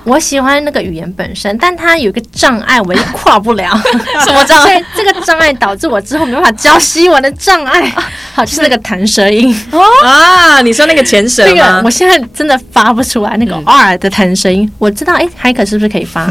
我喜欢那个语言本身，但它有一个障碍，我也跨不了。什么障碍？这个障碍导致我之后没办法教西文的障碍。好，就是那个弹舌音。哦啊，你说那个前舌吗？那个，我现在真的发不出来那个 R 的弹舌音。我知道，哎，海可是不是可以发？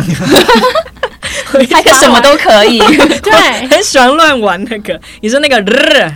海可什么都可以。对，很喜欢乱玩那个。你说那个？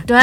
对，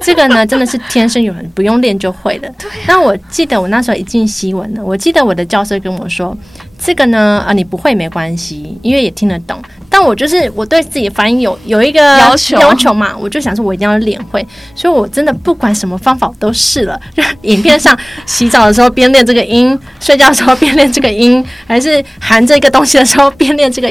这个呢，真的是天生有人，不用练就会的。那我记得我那时候一进西文呢，我记得我的教授跟我说。这个呢，啊，你不会没关系，因为也听得懂。但我就是我对自己的发音有有一个要求要求嘛，我就想说我一定要练会，所以我真的不管什么方法都试了。就 影片上 洗澡的时候边练这个音，睡觉的时候边练这个音，还是含这个东西的时候边练这个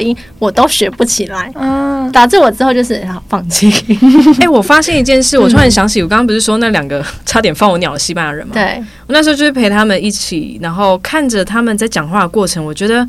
音，我都学不起来。嗯，导致我之后就是好放弃。哎、欸，我发现一件事，我突然想起，我刚刚不是说那两个差点放我鸟的西班牙人吗？对，我那时候就是陪他们一起，然后看着他们在讲话的过程，我觉得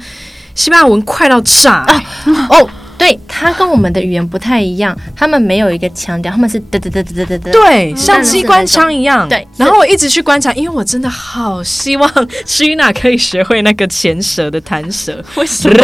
西班牙文快到炸、欸、啊！哦。对，它跟我们的语言不太一样，他们没有一个腔调，他们是嘚嘚嘚嘚嘚嘚嘚，对，像机关枪一样。对，然后我一直去观察，因为我真的好希望 Gina 可以学会那个前舌的弹舌，为什么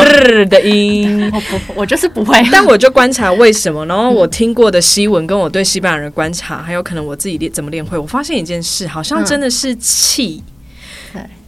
的音？我不，我就是不会。但我就观察为什么，然后我听过的西文，跟我对西班牙人观察，还有可能我自己练怎么练会，我发现一件事，好像真的是气。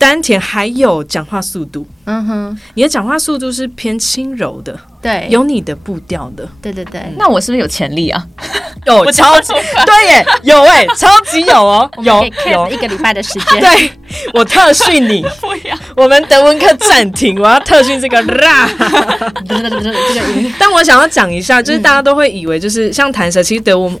丹田还有讲话速度，嗯哼，你的讲话速度是偏轻柔的，对，有你的步调的，对对对。那我是不是有潜力啊？有超级对耶，有哎，超级有哦，有有。一个礼拜的时间，对 我特训你，不要，我们德文课暂停，我要特训这个啦，这个音。但我想要讲一下，就是大家都会以为就是像弹舌，其实德文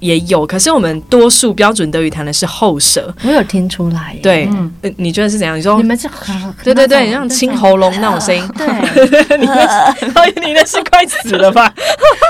也有，可是我们多数标准德语弹的是后舌，我有听出来，对，你觉得是怎样？你说你们是对对对，像清喉咙那种声音，对，你的你那是快死了吧？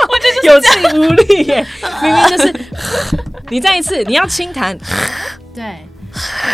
我就是有气无力耶，明明。就是你再一次，你要轻弹，对，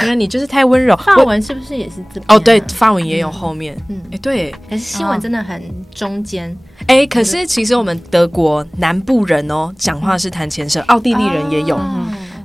因为你就是太温柔。法文是不是也是这？哦，对，法文也有后面，嗯，哎，对，可是西文真的很中间。哎，可是其实我们德国南部人哦，讲话是谈前舌，奥地利人也有。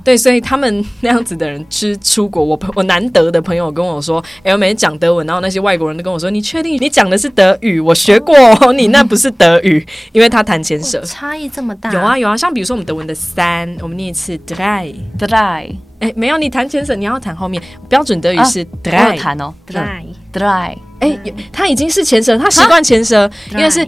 对，所以他们那样子的人去出国，我 我难得的朋友跟我说，哎，我每天讲德文，然后那些外国人都跟我说，你确定你讲的是德语？我学过，哦，你那不是德语，因为他弹前舌，差异这么大。有啊有啊，像比如说我们德文的三，我们念一次 drei drei，哎，没有，你弹前舌，你要弹后面，标准德语是 drei，弹哦 drei drei。哎，他已经是前舌，他习惯前舌，因为是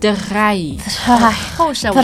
drei，后舌我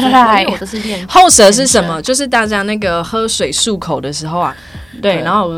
我都是练。后舌是什么？就是大家那个喝水漱口的时候啊，对，然后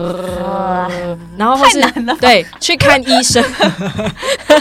然后或是对去看医生，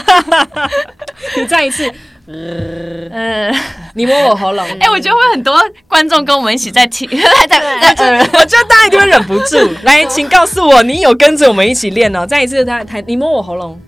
你再一次，呃，你摸我喉咙。哎，我觉得会很多观众跟我们一起在听，在在，我觉得大家一定会忍不住。来，请告诉我，你有跟着我们一起练哦。再一次，他他，你摸我喉咙。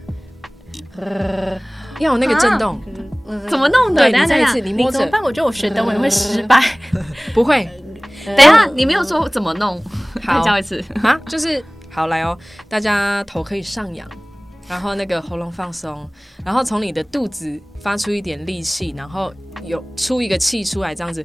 要有那个震动，怎么弄的？等下再一次，你摸着。但我觉得我学德文会失败，不会。等一下，你没有说怎么弄，再教一次啊？就是好来哦，大家头可以上扬，然后那个喉咙放松，然后从你的肚子发出一点力气，然后有出一个气出来，这样子。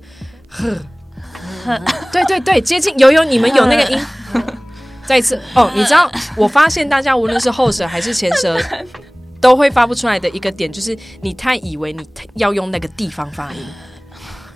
对对对，接近有有，你们有那个音。再一次哦，你知道，我发现大家无论是后舌还是前舌，都会发不出来的一个点，就是你太以为你要用那个地方发音。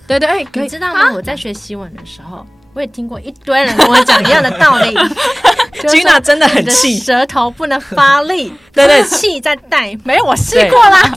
对对，哎，你知道吗？我在学西文的时候。我也听过一堆人跟我讲一样的道理。Gina 真的很气，舌头不能发力，对 对，气在带。没有，我试过啦。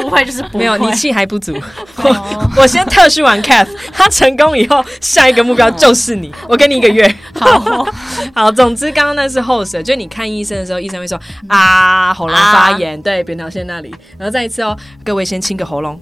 不会就是不会。没有，你气还不足。我 我先特训完 Cath，他成功以后，下一个目标就是你。我给你一个月。好好，总之刚刚那是后舌，就你看医生的时候，医生会说啊，喉咙发炎，对，扁桃腺那里。然后再一次哦，各位先清个喉咙，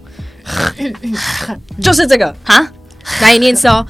就是这个啊，来你念一次哦。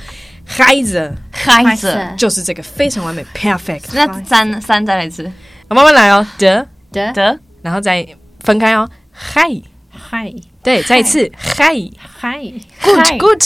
孩子，孩子。就是这个非常完美，perfect。那三三再来一次，我慢慢来哦，得得得，然后再分开哦，嗨。嗨，对，再一次。嗨。嗨，good good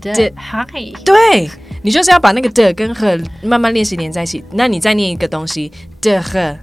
的。嗨，对，你就是要把那个的跟和慢慢练习连在一起。那你再念一个东西，的和。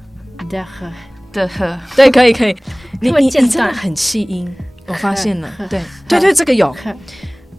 的和。的和，对，可以可以，你你你真的很气音，我发现了，对对对，这个有。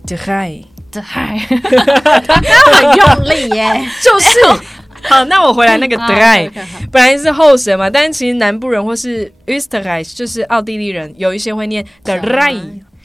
的嗨。嗨，他很用力耶，就是。好，那我回来那个 dry，本来是后舌嘛，但是其实南部人或是 Österreich 就是奥地利人，有一些会念 dry。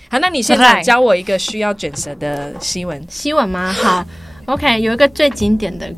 好，那你现在教我一个需要卷舌的西文，西文吗？好，OK，有一个最经典的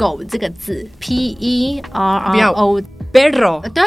狗这个字，P E R R O，perro。对，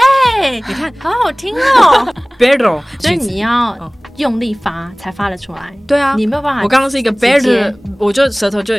你看，好好听哦，perro，所以你要。用力发才发得出来，对啊，你没有办法。我刚刚是一个 better，我就舌头就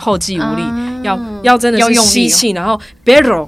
后继无力，要要真的是吸气，然后 better，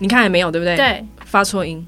你看还没有对不对？对，发错音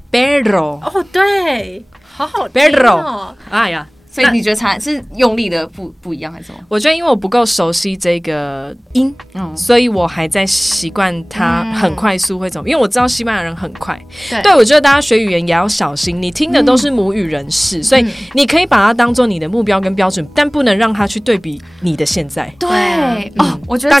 ，better。哦，对，好好，better，哎呀。所以你觉得差是用力的不不一样还是什么？我觉得因为我不够熟悉这个音，嗯，所以我还在习惯它很快速会怎么。因为我知道西班牙人很快，对，对我觉得大家学语言也要小心。你听的都是母语人士，所以你可以把它当做你的目标跟标准，但不能让它去对比你的现在。对哦，我觉得大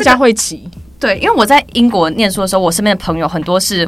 家会急。对，因为我在英国念书的时候，我身边的朋友很多是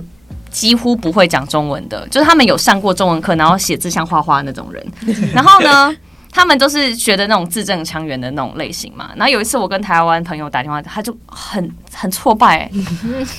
几乎不会讲中文的，就是他们有上过中文课，然后写字像画画那种人。然后呢？他们都是学的那种字正腔圆的那种类型嘛。然后有一次我跟台湾朋友打电话，他就很很挫败、欸。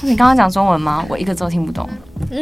你刚刚讲中文吗？我一个字都听不懂。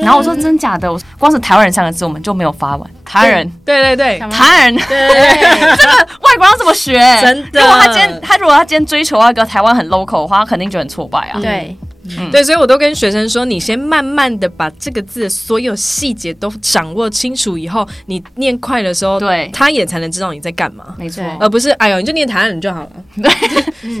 然后我说真假的，我光是台湾人三个字我们就没有发完。台湾人，对对对，台湾人，对，这个外国人要怎么学？真的。如果他今天他如果他今天追求那个台湾很 local 的话，他肯定就很挫败啊。对。嗯、对，所以我都跟学生说，你先慢慢的把这个字的所有细节都掌握清楚以后，你念快的时候，对，他也才能知道你在干嘛。没错，而不是哎呦，你就念台湾人就好了。对，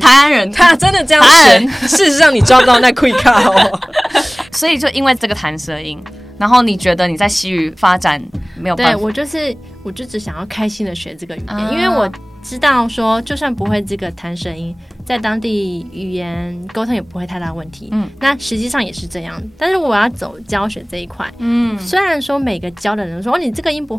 台湾人，他真的这样学。事实上，你抓不到那 quick 卡哦。所以就因为这个弹舌音，然后你觉得你在西语发展没有办法？对，我就是，我就只想要开心的学这个语言，啊、因为我知道说，就算不会这个弹舌音。在当地语言沟通也不会太大问题，嗯，那实际上也是这样。但是我要走教学这一块，嗯，虽然说每个教的人说哦，你这个音不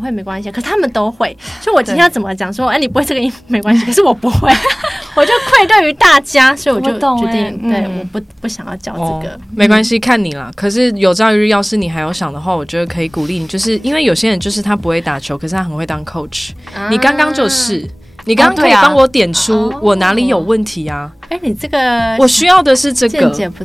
会没关系，可是他们都会。所以我今天要怎么讲说，哎，你不会这个音没关系，可是我不会，我就愧对于大家，所以我就决定，对，我不不想要教这个，没关系，看你了。可是有朝一日，要是你还有想的话，我觉得可以鼓励你，就是因为有些人就是他不会打球，可是他很会当 coach，你刚刚就是。你刚刚可以帮我点出我哪里有问题啊？哎，你这个我需要的是这个，见解不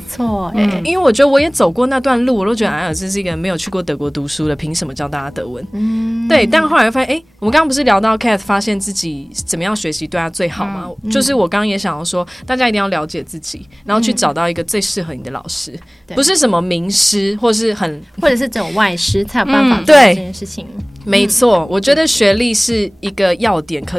错哎。因为我觉得我也走过那段路，我都觉得哎呀，这是一个没有去过德国读书的，凭什么教大家德文？嗯，对。但后来又发现，哎，我们刚刚不是聊到 Cath 发现自己怎么样学习对他最好吗？就是我刚刚也想要说，大家一定要了解自己，然后去找到一个最适合你的老师，不是什么名师，或是很 或者是这种外师才有办法做这件事情。没错，我觉得学历是一个要点，可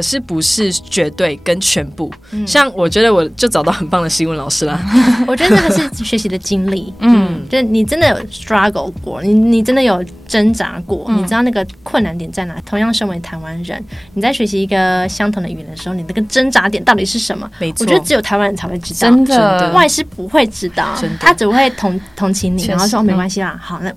是不是绝对跟全部。像我觉得我就找到很棒的新闻老师啦。我觉得这个是学习的经历，嗯，就是你真的有 struggle 过，你你真的有挣扎过，你知道那个困难点在哪。同样身为台湾人，你在学习一个相同的语言的时候，你那个挣扎点到底是什么？没错，我觉得只有台湾人才会知道，真的，外师不会知道，他只会同同情你，然后说没关系啦，好，那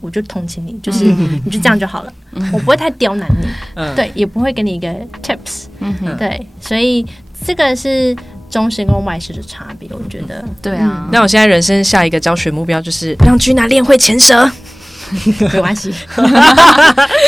我就同情你，就 是你就这样就好了，我不会太。刁难你，嗯、对，也不会给你一个 tips，嗯，对，所以这个是中式跟外式的差别，我觉得，嗯、对啊。那我现在人生下一个教学目标就是让 Gina 练会前舌，没关系，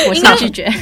我先拒绝。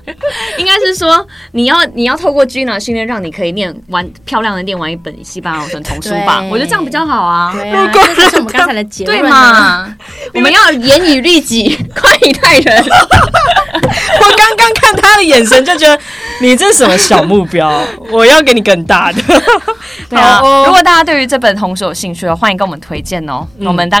应该是说你要你要透过 Gina 训练，让你可以念完漂亮的念完一本西班牙文童书吧？我觉得这样比较好啊。对啊，这就是我们刚才的结论对嘛？我们要严以律己，宽以待人。我刚刚看他的眼神，就觉得你这是什么小目标？我要给你更大的。对啊，如果大家对于这本童书有兴趣的话，欢迎跟我们推荐哦。我们大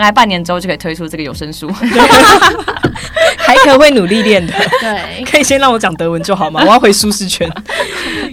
概半年之后就可以推出这个有声书。还可会努力练的。对，可以先让我讲德文就好吗？我要回舒适圈。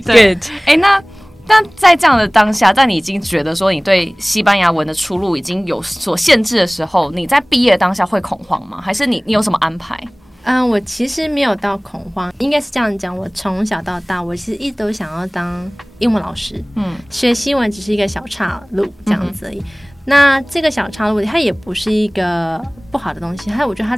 对，哎，那那在这样的当下，在你已经觉得说你对西班牙文的出路已经有所限制的时候，你在毕业当下会恐慌吗？还是你你有什么安排？嗯，我其实没有到恐慌，应该是这样讲。我从小到大，我其实一直都想要当英文老师。嗯，学新闻只是一个小岔路，这样子而已。嗯、那这个小岔路，它也不是一个不好的东西。它，我觉得它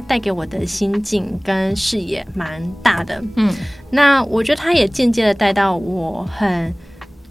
带给我的心境跟视野蛮大的。嗯，那我觉得它也间接的带到我很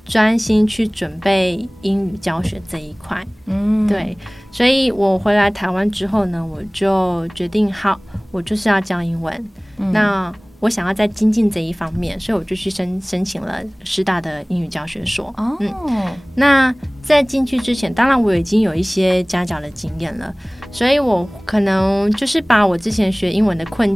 专心去准备英语教学这一块。嗯，对。所以我回来台湾之后呢，我就决定好，我就是要教英文。嗯、那我想要在精进这一方面，所以我就去申申请了师大的英语教学所。哦，嗯，那在进去之前，当然我已经有一些家教的经验了，所以我可能就是把我之前学英文的困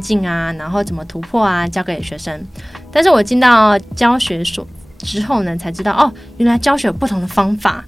境啊，然后怎么突破啊，教给学生。但是我进到教学所之后呢，才知道哦，原来教学有不同的方法。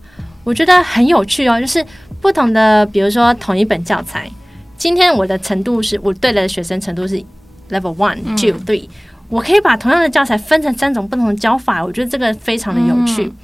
我觉得很有趣哦，就是不同的，比如说同一本教材，今天我的程度是我对的学生程度是 level one、嗯、two、three，我可以把同样的教材分成三种不同的教法，我觉得这个非常的有趣。嗯、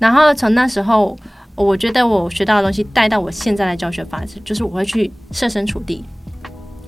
然后从那时候，我觉得我学到的东西带到我现在的教学法，就是我会去设身处地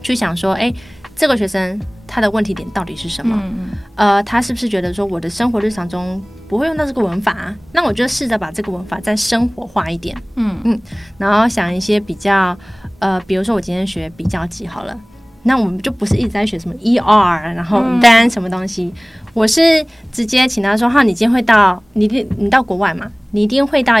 去想说，哎，这个学生他的问题点到底是什么？嗯、呃，他是不是觉得说我的生活日常中不会用到这个文法啊，那我就试着把这个文法再生活化一点，嗯。嗯，然后想一些比较，呃，比如说我今天学比较级好了，那我们就不是一直在学什么 ER，然后单什么东西，嗯、我是直接请他说，哈，你今天会到，你你到国外嘛，你一定会到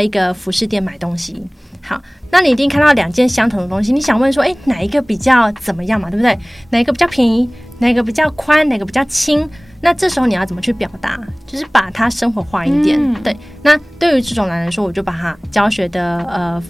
一个服饰店买东西，好，那你一定看到两件相同的东西，你想问说，诶，哪一个比较怎么样嘛，对不对？哪一个比较便宜？哪个比较宽？哪个比较轻？那这时候你要怎么去表达？就是把它生活化一点。嗯、对，那对于这种人来说，我就把它教学的呃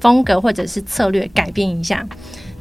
风格或者是策略改变一下。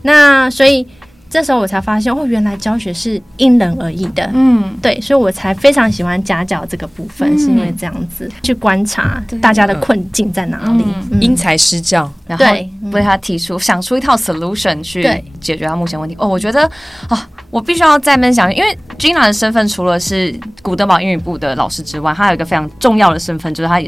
那所以。这时候我才发现哦，原来教学是因人而异的。嗯，对，所以我才非常喜欢家教这个部分，嗯、是因为这样子去观察大家的困境在哪里，因材施教，然后为他提出想出一套 solution 去解决他目前问题。哦，我觉得啊、哦，我必须要再分享，因为 Gina 的身份除了是古德堡英语部的老师之外，他有一个非常重要的身份，就是他也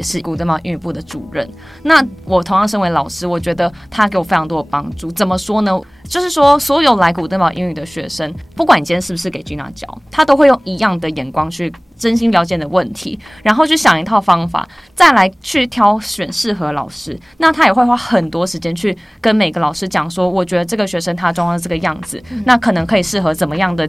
是古德堡英语部的主任。那我同样身为老师，我觉得他给我非常多的帮助。怎么说呢？就是说，所有来古德堡英语的学生，不管你今天是不是给 Gina 教，他都会用一样的眼光去真心了解你的问题，然后去想一套方法，再来去挑选适合老师。那他也会花很多时间去跟每个老师讲说，我觉得这个学生他状况是这个样子，那可能可以适合怎么样的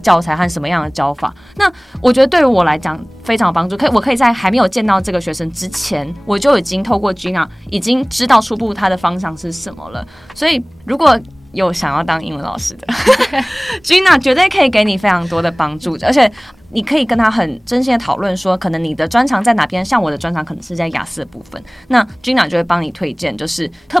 教材和什么样的教法。那我觉得对于我来讲非常有帮助，可以我可以在还没有见到这个学生之前，我就已经透过 Gina 已经知道初步他的方向是什么了。所以如果有想要当英文老师的，Gina 绝对可以给你非常多的帮助，而且你可以跟他很真心的讨论说，可能你的专长在哪边，像我的专长可能是在雅思的部分，那 Gina 就会帮你推荐，就是特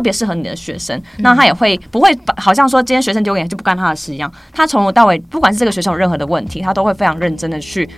别适合你的学生，那他也会不会好像说今天学生丢给你就不干他的事一样，他从头到尾，不管是这个学生有任何的问题，他都会非常认真的去。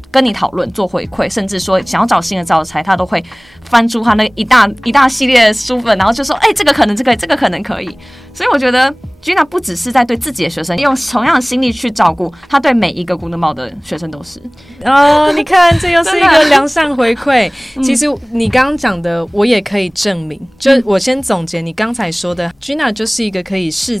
跟你讨论做回馈，甚至说想要找新的教材，他都会翻出他那一大一大系列的书本，然后就说：“哎、欸，这个可能，这个这个可能可以。”所以我觉得 Gina 不只是在对自己的学生用同样的心力去照顾，他对每一个古德堡的学生都是。哦，你看，这又是一个良善回馈。其实你刚刚讲的，我也可以证明。就我先总结你刚才说的、嗯、Gina 就是一个可以适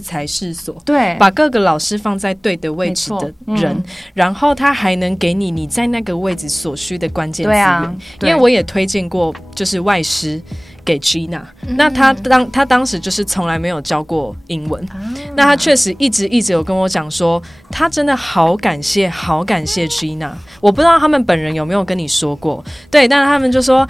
才适所，对，把各个老师放在对的位置的人，嗯、然后他还能给你你在那个位置所需的关键资源。啊、因为我也推荐过，就是外师给 Gina，、嗯、那他当他当时就是从来没有教过英文，嗯、那他确实一直一直有跟我讲说，他真的好感谢，好感谢 Gina。我不知道他们本人有没有跟你说过，对，但是他们就说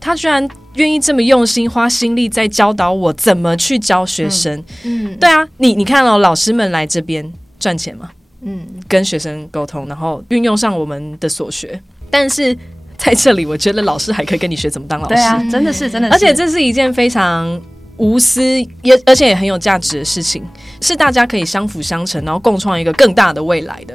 他居然愿意这么用心花心力在教导我怎么去教学生。嗯，对啊，你你看哦，老师们来这边赚钱嘛？嗯，跟学生沟通，然后运用上我们的所学。但是在这里，我觉得老师还可以跟你学怎么当老师。对啊，真的是，真的是，而且这是一件非常。无私也而且也很有价值的事情，是大家可以相辅相成，然后共创一个更大的未来的。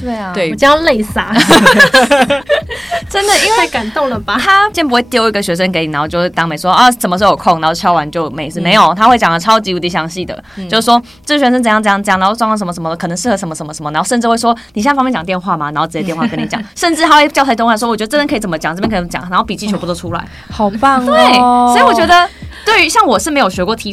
对啊，对，我将要泪洒，真的，因为太感动了吧？他今天不会丢一个学生给你，然后就是当没说啊，什么时候有空，然后敲完就没事。嗯、没有，他会讲的超级无敌详细的，嗯、就是说这个学生怎样怎样怎样，然后状况什么什么的，可能适合什么什么什么，然后甚至会说你现在方便讲电话吗？然后直接电话跟你讲，甚至他会教材动画说，我觉得这边可以怎么讲，这边可以怎么讲，然后笔记全部都出来，好棒哦！对，所以我觉得。对于像我是没有学过踢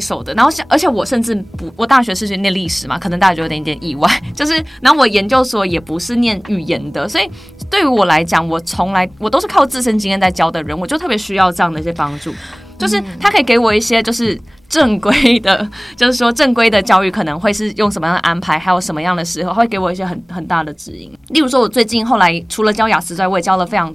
手的，然后像而且我甚至不，我大学是学念历史嘛，可能大家觉得有点点意外，就是然后我研究所也不是念语言的，所以对于我来讲，我从来我都是靠自身经验在教的人，我就特别需要这样的一些帮助，就是他可以给我一些就是。正规的，就是说正规的教育可能会是用什么样的安排，还有什么样的时候会给我一些很很大的指引。例如说，我最近后来除了教雅思之外，我也教了非常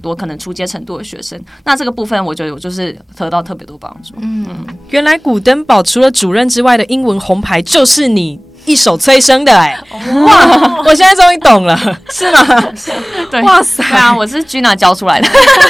多可能初阶程度的学生。那这个部分，我觉得我就是得到特别多帮助。嗯，原来古登堡除了主任之外的英文红牌就是你。一手催生的哎、欸，哇！我现在终于懂了，是吗？对，哇塞！对啊，我是 Gina 教出来的，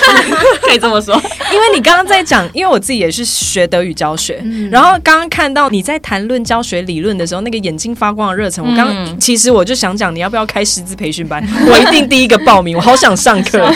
可以这么说。因为你刚刚在讲，因为我自己也是学德语教学，嗯、然后刚刚看到你在谈论教学理论的时候，那个眼睛发光的热忱，我刚刚、嗯、其实我就想讲，你要不要开师资培训班？我一定第一个报名，我好想上课。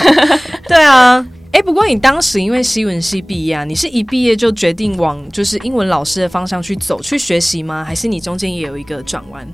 对啊。哎，不过你当时因为西文系毕业啊，你是一毕业就决定往就是英文老师的方向去走去学习吗？还是你中间也有一个转弯？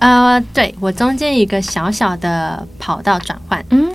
呃，对，我中间一个小小的跑道转换，嗯，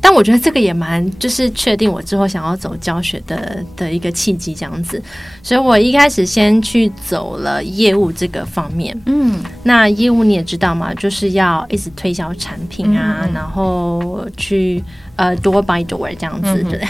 但我觉得这个也蛮就是确定我之后想要走教学的的一个契机这样子，所以我一开始先去走了业务这个方面，嗯，那业务你也知道嘛，就是要一直推销产品啊，嗯、然后去。呃，door by door 这样子，嗯、哼。就是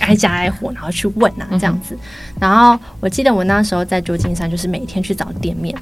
挨家挨户，然后去问啊，这样子。嗯、然后我记得我那时候在旧金山，就是每天去找店面，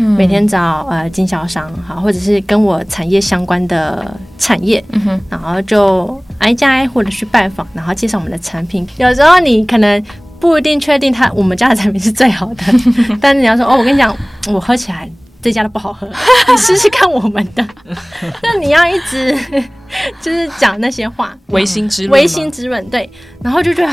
嗯、每天找呃经销商哈，或者是跟我产业相关的产业，嗯、然后就挨家挨户的去拜访，然后介绍我们的产品。有时候你可能不一定确定他我们家的产品是最好的，但是你要说哦，我跟你讲，我喝起来。这家的不好喝，你试试看我们的。那你要一直 就是讲那些话，违心之论，违心之论，对。然后就觉得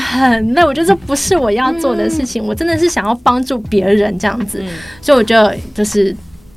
很累，我觉得这不是我要做的事情。嗯、我真的是想要帮助别人这样子，嗯、所以我就就是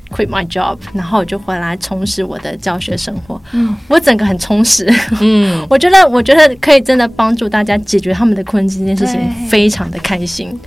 quit my job，然后我就回来充实我的教学生活。嗯，我整个很充实。嗯，我觉得我觉得可以真的帮助大家解决他们的困境，这件事情非常的开心。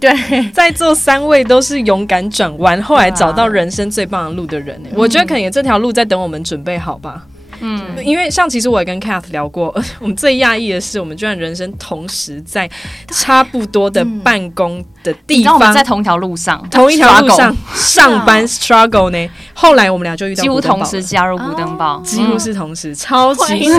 对，在座三位都是勇敢转弯，后来找到人生最棒的路的人。嗯、我觉得可能也这条路在等我们准备好吧。嗯，因为像其实我也跟 Cath 聊过，我们最讶异的是，我们居然人生同时在差不多的办公的地方，在同一条路上，同一条路上上班 struggle 呢。后来我们俩就遇到，几乎同时加入古登堡，几乎是同时，超级神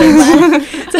奇。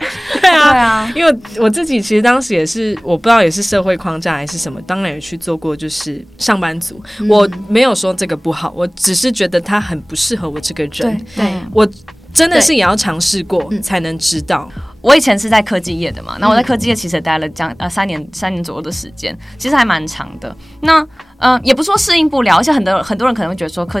对啊，对啊，因为我自己其实当时也是，我不知道也是社会框架还是什么，当然也去做过，就是上班族。我没有说这个不好，我只是觉得他很不适合我这个人。对。我真的是也要尝试过才能知道。我以前是在科技业的嘛，那我在科技业其实也待了将呃三年三年左右的时间，其实还蛮长的。那嗯、呃，也不说适应不了，而且很多很多人可能会觉得说科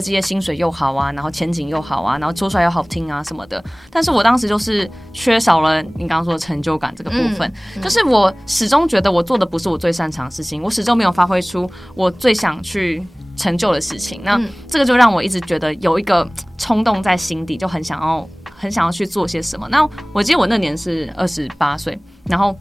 技业薪水又好啊，然后前景又好啊，然后说出来又好听啊什么的。但是我当时就是缺少了你刚刚说的成就感这个部分，嗯、就是我始终觉得我做的不是我最擅长的事情，我始终没有发挥出我最想去成就的事情。那这个就让我一直觉得有一个冲动在心底，就很想要。很想要去做些什么。那我记得我那年是二十八岁，然后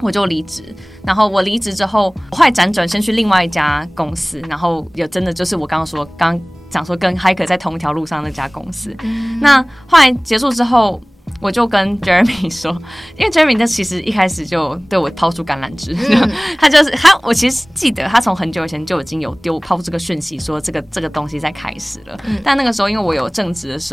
我就离职。然后我离职之后，我后来辗转先去另外一家公司，然后有真的就是我刚刚说，刚讲说跟 Hiker 在同一条路上那家公司。嗯、那后来结束之后。我就跟 Jeremy 说，因为 Jeremy 他其实一开始就对我抛出橄榄枝，嗯、他就是他，我其实记得他从很久以前就已经有丢抛出这个讯息，说这个这个东西在开始了。嗯、但那个时候因为我有正职的时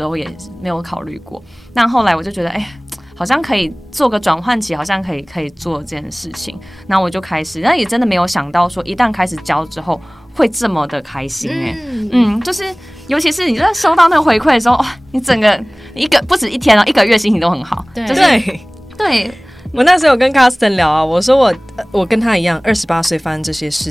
候也没有考虑过，但后来我就觉得，哎，好像可以做个转换期，好像可以可以做这件事情，那我就开始，那也真的没有想到说一旦开始教之后会这么的开心哎、欸，嗯，嗯，就是尤其是你在收到那个回馈的时候，哇，你整个。一个不止一天哦，一个月心情都很好。对，就是、对，对我那时候有跟 Carsten 聊啊，我说我我跟他一样，二十八岁发生这些事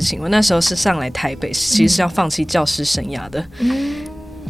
情。我那时候是上来台北，其实是要放弃教师生涯的。嗯，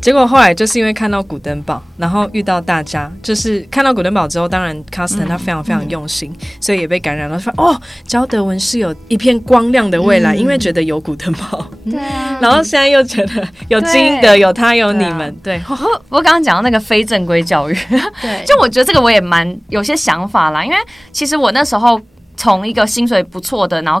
结果后来就是因为看到古登堡，然后遇到大家，就是看到古登堡之后，当然 Carsten 他非常非常用心，嗯、所以也被感染了，说哦，焦德文是有一片光亮的未来，嗯、因为觉得有古登堡，对啊，然后现在又觉得有基因的，有他有你们，对，啊、对。我 我刚刚讲到那个非正规教育，对，就我觉得这个我也蛮有些想法啦，因为其实我那时候。从一个薪水不错的，然后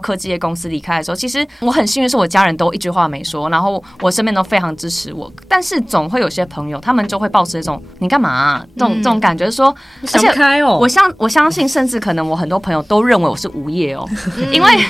科技业公司离开的时候，其实我很幸运，是我家人都一句话没说，然后我身边都非常支持我。但是总会有些朋友，他们就会抱持这种“你干嘛啊”这种、嗯、这种感觉，说，想开哦。我相我相信，甚至可能我很多朋友都认为我是无业哦，嗯、因为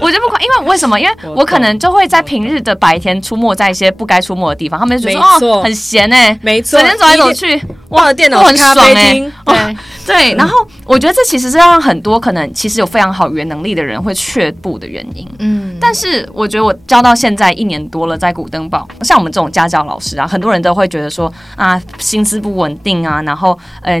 我就不管，因为为什么？因为我可能就会在平日的白天出没在一些不该出没的地方，他们就觉得哦，很闲哎，没错，整天走来走去，忘了电脑很爽哎，对。对，然后我觉得这其实是让很多可能其实有非常好语言能力的人会却步的原因。嗯，但是我觉得我教到现在一年多了，在古登堡，像我们这种家教老师啊，很多人都会觉得说啊，薪资不稳定啊，然后呃，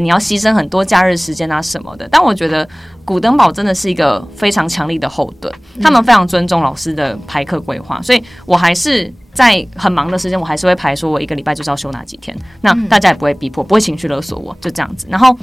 你要牺牲很多假日时间啊什么的。但我觉得古登堡真的是一个非常强力的后盾，他们非常尊重老师的排课规划，所以我还是在很忙的时间，我还是会排说我一个礼拜就是要休哪几天。那大家也不会逼迫，不会情绪勒索我，就这样子。然后。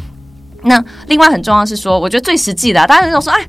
那另外很重要是说，我觉得最实际的、啊，大家都说，哎，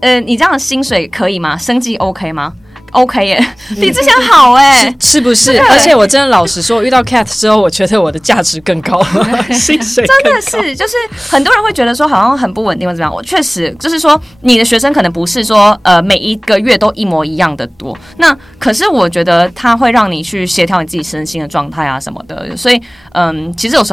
呃，你这样的薪水可以吗？生计 OK 吗？OK 耶，比之前好哎，是不是？而且我真的老实说，遇到 Cat 之后，我觉得我的价值更高了，薪水真的是，就是很多人会觉得说好像很不稳定或怎么样。我确实就是说，你的学生可能不是说呃每一个月都一模一样的多，那可是我觉得它会让你去协调你自己身心的状态啊什么的。所以嗯，其实有时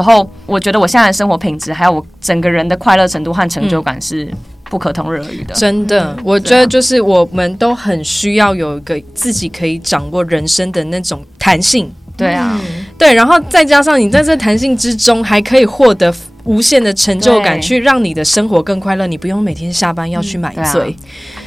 候我觉得我现在的生活品质还有我整个人的快乐程度和成就感是。不可同日而语的，真的，我觉得就是我们都很需要有一个自己可以掌握人生的那种弹性，对啊，对，然后再加上你在这弹性之中还可以获得无限的成就感，去让你的生活更快乐，你不用每天下班要去买醉。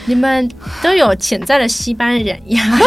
你们都有潜在的西班牙呀，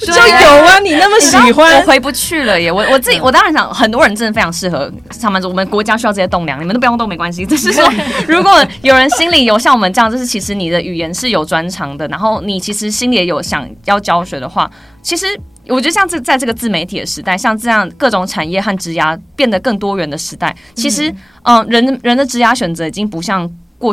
就 有啊！你那么喜欢，我回不去了耶！我我自己，我当然想，很多人真的非常适合上班族。我们国家需要这些栋梁，你们都不用动没关系。就是说，如果有人心里有像我们这样，就是其实你的语言是有专长的，然后你其实心里也有想要教学的话，其实我觉得像这在这个自媒体的时代，像这样各种产业和职涯变得更多元的时代，其实嗯、呃，人人的职涯选择已经不像。过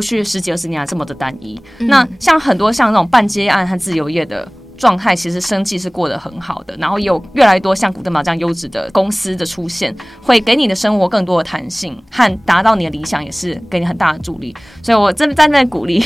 去十几二十年来这么的单一，嗯、那像很多像那种半接案和自由业的。状态其实生计是过得很好的，然后也有越来越多像古登堡这样优质的公司的出现，会给你的生活更多的弹性和达到你的理想，也是给你很大的助力。所以我真的在那鼓励，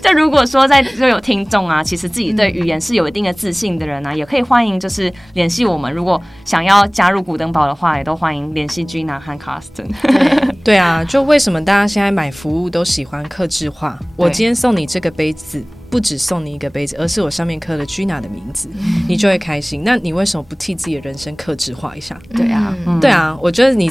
就如果说在就有听众啊，其实自己对语言是有一定的自信的人呢、啊，也可以欢迎就是联系我们。如果想要加入古登堡的话，也都欢迎联系 Gina 和 Carsten。对，对啊，就为什么大家现在买服务都喜欢客制化？我今天送你这个杯子。不只送你一个杯子，而是我上面刻了 Gina 的名字，嗯、你就会开心。那你为什么不替自己的人生克制化一下？对啊，嗯、对啊，我觉得你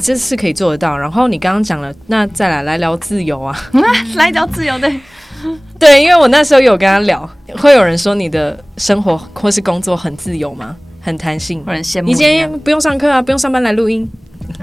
这次可以做得到。然后你刚刚讲了，那再来来聊自由啊，嗯、来聊自由对，对，因为我那时候有跟他聊，会有人说你的生活或是工作很自由吗？很弹性，很羡慕。你今天不用上课啊，不用上班来录音，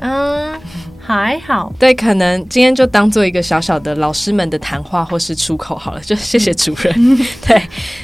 嗯。还好，对，可能今天就当做一个小小的老师们的谈话或是出口好了，就谢谢主任。对，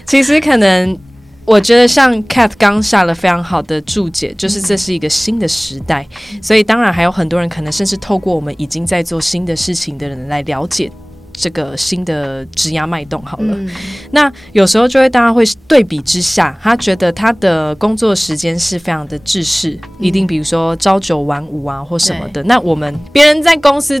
其实可能我觉得像 Cat 刚下了非常好的注解，就是这是一个新的时代，所以当然还有很多人可能甚至透过我们已经在做新的事情的人来了解。这个新的职涯脉动好了，嗯、那有时候就会大家会对比之下，他觉得他的工作时间是非常的制式，嗯、一定比如说朝九晚五啊或什么的。那我们别人在公司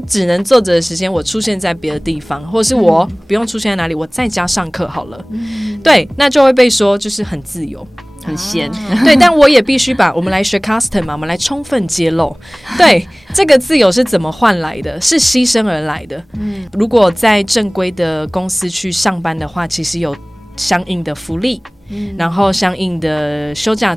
只能坐着的时间，我出现在别的地方，或者是我不用出现在哪里，我在家上课好了。嗯、对，那就会被说就是很自由。很闲，对，但我也必须把我们来学 Carsten 嘛，我们来充分揭露，对这个自由是怎么换来的，是牺牲而来的。嗯，如果在正规的公司去上班的话，其实有相应的福利，嗯，然后相应的休假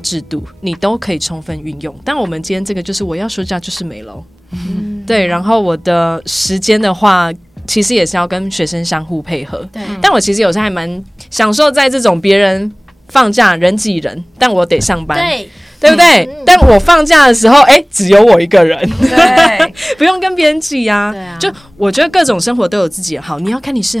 制度，你都可以充分运用。但我们今天这个就是我要休假就是没了，嗯，对，然后我的时间的话，其实也是要跟学生相互配合，对，但我其实有时候还蛮享受在这种别人。放假人挤人，但我得上班，对，对不对？嗯、但我放假的时候，哎，只有我一个人，对，不用跟别人挤呀。对啊，就我觉得各种生活都有自己的好，你要看你适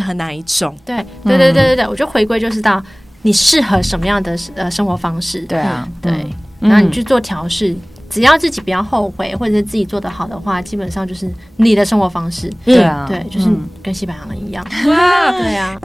合哪一种。对，对，对，对，对，对，我觉得回归就是到你适合什么样的呃生活方式。对啊，对，然后你去做调试。只要自己不要后悔，或者是自己做得好的话，基本上就是你的生活方式。对啊，对，就是跟西班牙人一样。哇，对啊。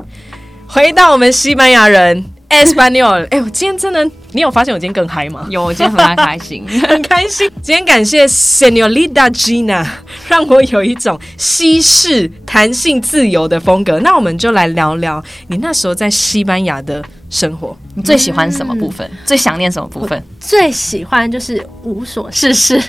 回到我们西班牙人。Espanol，哎，我今天真的，你有发现我今天更嗨吗？有，我今天很开心，很开心。今天感谢 Senorita Gina，让我有一种西式弹性自由的风格。那我们就来聊聊你那时候在西班牙的生活。你最喜欢什么部分？嗯、最想念什么部分？最喜欢就是无所事事，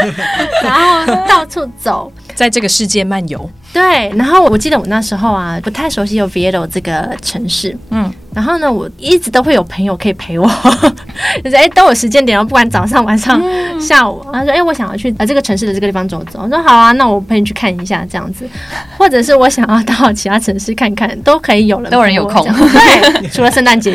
然后到处走，在这个世界漫游。对，然后我记得我那时候啊，不太熟悉 Oviedo 这个城市，嗯，然后呢，我一直都会有朋友可以陪我，就是哎，都有时间点，不管早上、晚上、嗯、下午，他说哎，我想要去啊这个城市的这个地方走走，我说好啊，那我陪你去看一下这样子，或者是我想要到其他城市看看，都可以有人，都有人有空，对，除了圣诞节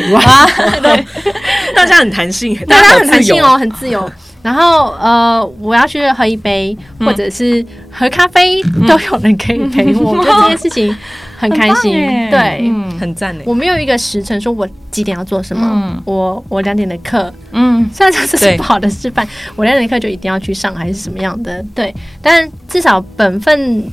以外，对，大家很弹性，大家很弹性哦，很自由。然后呃，我要去喝一杯，或者是喝咖啡，嗯、都有人可以陪我。我觉得这件事情很开心，对，嗯、很赞。我没有一个时辰，说我几点要做什么。嗯、我我两点的课，嗯，虽然说这是不好的示范，我两点的课就一定要去上，还是什么样的？对，但至少本分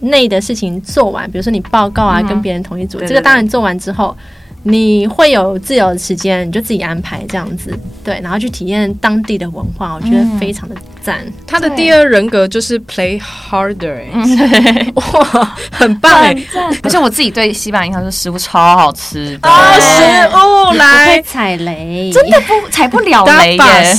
内的事情做完，比如说你报告啊，嗯、跟别人同一组，这个当然做完之后。你会有自由的时间，你就自己安排这样子，对，然后去体验当地的文化，我觉得非常的赞。嗯、他的第二人格就是 play harder，对 哇，很棒哎！而且我自己对西班牙印象是食物超好吃的，哦，食物来踩雷，真的不踩不了雷耶。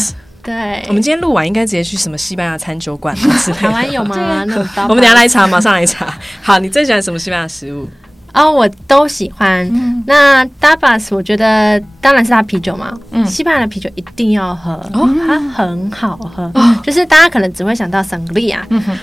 对，我们今天录完应该直接去什么西班牙餐酒馆？台湾有吗？我们等下来查，马上来查。好，你最喜欢什么西班牙食物？哦，我都喜欢。嗯、那 Tapas 我觉得当然是他啤酒嘛。嗯，西班牙的啤酒一定要喝，哦、它很好喝。哦、就是大家可能只会想到 Sangria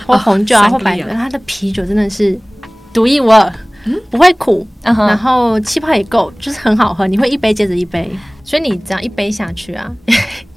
或红酒啊，或白酒，它的啤酒真的是独一无二，嗯、不会苦，嗯、然后气泡也够，就是很好喝。你会一杯接着一杯，所以你只要一杯下去啊。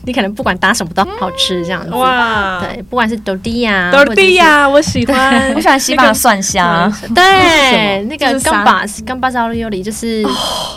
你可能不管搭什么都好吃，这样子。哇！对，不管是豆地呀，豆地呀，我喜欢，我喜欢西班牙蒜虾，对，那个 gambas，gambas al olioli 就是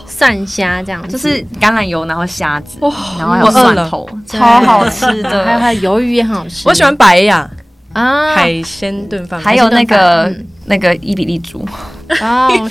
蒜虾这样子，就是橄榄油，然后虾子，然后还有蒜头，超好吃的，还有还有鱿鱼也很好吃。我喜欢白雅啊，海鲜炖饭，还有那个那个伊比利猪。哦，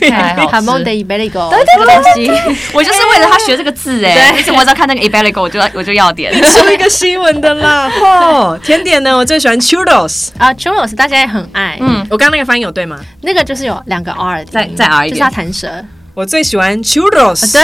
哈蒙德伊贝利狗，对对对，我就是为了他学这个字哎，而且我只要看那个伊比利狗，我就我就要点，出一个新闻的啦。哦，甜点呢，我最喜欢 churros 啊，churros 大家也很爱。嗯，我刚刚那个发音有对吗？那个就是有两个 r，再再 r 一点，就是它弹舌。我最喜欢 churros，对，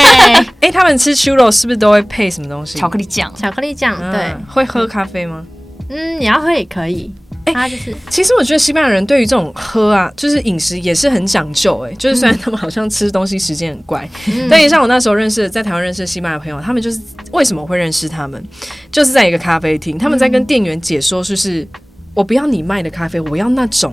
哎，他们吃 churros 是不是都会配什么东西？巧克力酱，巧克力酱，对。会喝咖啡吗？嗯，你要喝也可以。哎，他就是。其实我觉得西班牙人对于这种喝啊，就是饮食也是很讲究。哎，就是虽然他们好像吃东西时间很怪，嗯、但也像我那时候认识在台湾认识的西班牙朋友，他们就是为什么会认识他们，就是在一个咖啡厅，他们在跟店员解说，就是、嗯、我不要你卖的咖啡，我要那种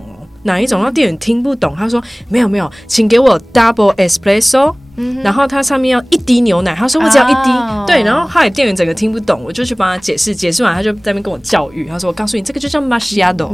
哦，哪一种？让店员听不懂，他说没有没有，请给我 double espresso。然后它上面要一滴牛奶，他说我只要一滴，对，然后后来店员整个听不懂，我就去帮他解释，解释完他就在那边跟我教育，他说我告诉你，这个就叫 macchiato，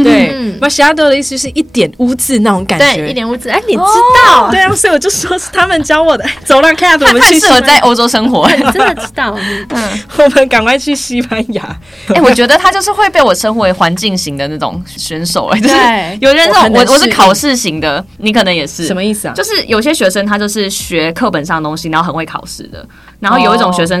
对，macchiato 的意思就是一点污渍那种感觉，对，一点污渍，哎，你知道，对啊，所以我就说是他们教我的，走了，Cap，我们去适合在欧洲生活，真的知道，嗯，我们赶快去西班牙，哎，我觉得他就是会被我称为环境型的那种选手，哎，就是，有人说我我是考试型的，你可能也是，什么意思啊？就是有些学生他就是。学课本上的东西，然后很会考试的。然后有一种学生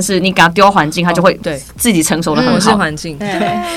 是你给他丢环境，他就会对自己成熟的很好。环境，对。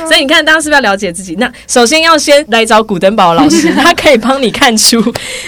所以你看，大家是不是要了解自己？那首先要先来找古登堡老师，他可以帮你看出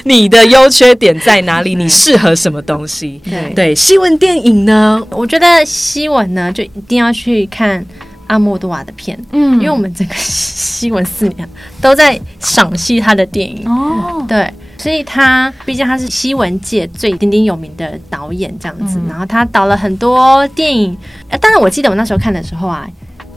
你的优缺点在哪里，你适合什么东西。对对，西文电影呢？我觉得西文呢，就一定要去看阿莫多瓦的片。嗯，因为我们整个西文四年都在赏析他的电影。哦，对。所以他毕竟他是西文界最鼎鼎有名的导演，这样子，嗯、然后他导了很多电影。呃，但是我记得我那时候看的时候啊，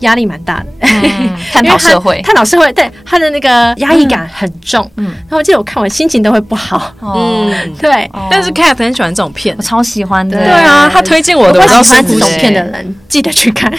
压力蛮大的，嗯、探讨社会，探讨社会，对他的那个压抑感很重。嗯，然后我记得我看完心情都会不好。嗯，对。哦、但是 Kat 很喜欢这种片，我超喜欢的。对啊，他推荐我的，我喜欢这种片的人 记得去看。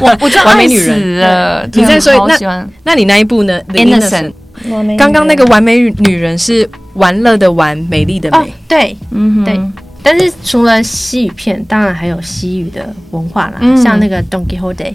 我我就完美女人了。你再说，那那你那一部呢？Innocent。刚刚那个完美女人是玩乐的玩，美丽的美。哦、对，嗯，对。但是除了西语片，当然还有西语的文化啦，嗯、像那个 Don Quixote，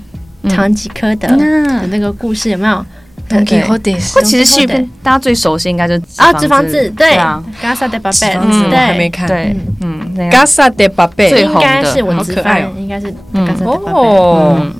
唐吉诃德的那个故事有没有？Don Quixote，或其实戏片大家最熟悉应该就是啊，纸房子，对，Casa de Papel，嗯，我还没看，对，嗯，Casa de Papel 最红的，应该是文字翻译，应该是 Casa de Papel，哦，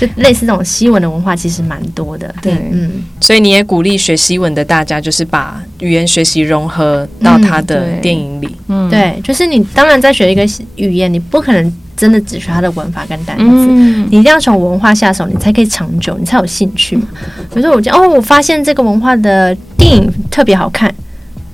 就类似这种西文的文化其实蛮多的，对，嗯，所以你也鼓励学西文的大家，就是把语言学习融合到他的电影里，嗯，对，就是你当然在学一个语言，你不可能。真的只学它的文法跟单词，嗯、你一定要从文化下手，你才可以长久，你才有兴趣嘛。比如说，我觉得哦，我发现这个文化的电影特别好看，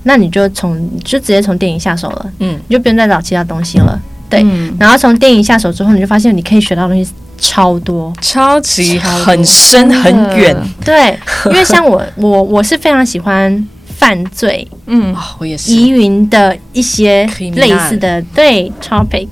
那你就从就直接从电影下手了，嗯，你就不用再找其他东西了，对。嗯、然后从电影下手之后，你就发现你可以学到东西超多，超级很深很远，对。因为像我，我我是非常喜欢犯罪，嗯，我也是。疑云的一些类似的对 topic。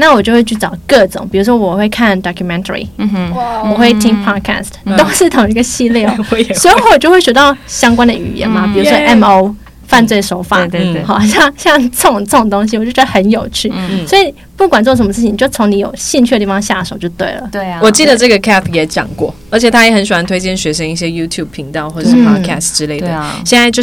那我就会去找各种，比如说我会看 documentary，嗯哼，我会听 podcast，都是同一个系列，所以我就会学到相关的语言嘛，比如说 MO 犯罪手法，对对对，好像像这种这种东西，我就觉得很有趣。所以不管做什么事情，就从你有兴趣的地方下手就对了。对啊，我记得这个 Cath 也讲过，而且他也很喜欢推荐学生一些 YouTube 频道或者是 podcast 之类的。现在就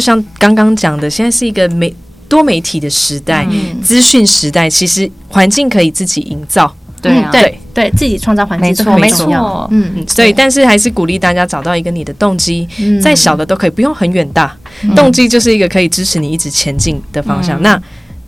像刚刚讲的，现在是一个媒多媒体的时代，资讯时代，其实环境可以自己营造，对对。对，自己创造环境，没错没错，嗯嗯，所以但是还是鼓励大家找到一个你的动机，再小的都可以，不用很远大，动机就是一个可以支持你一直前进的方向。那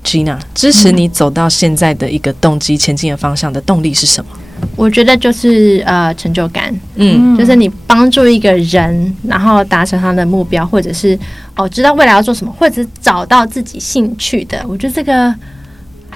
Gina 支持你走到现在的一个动机前进的方向的动力是什么？我觉得就是呃成就感，嗯，就是你帮助一个人，然后达成他的目标，或者是哦知道未来要做什么，或者是找到自己兴趣的，我觉得这个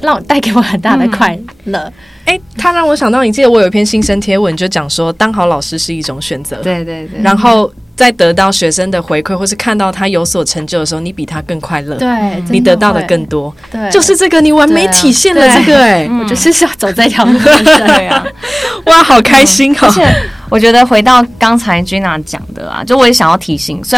让我带给我很大的快乐。哎、嗯，他让我想到，你记得我有一篇新生贴文，就讲说当好老师是一种选择，对对对，然后。在得到学生的回馈，或是看到他有所成就的时候，你比他更快乐。对，你得到的更多。对，就是这个，你完美体现了这个。哎，我就是要走这条路。对啊，哇，好开心哦！而且我觉得回到刚才 Gina 讲的啊，就我也想要提醒，虽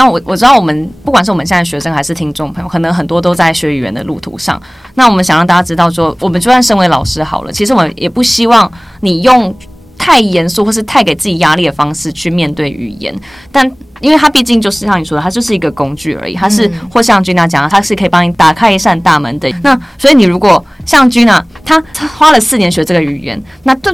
然我我知道我们不管是我们现在学生还是听众朋友，可能很多都在学语言的路途上。那我们想让大家知道说，我们就算身为老师好了，其实我们也不希望你用太严肃或是太给自己压力的方式去面对语言，但。因为它毕竟就是像你说的，它就是一个工具而已。它是或像 Gina 讲的，它是可以帮你打开一扇大门的。那所以你如果像 Gina，她花了四年学这个语言，那就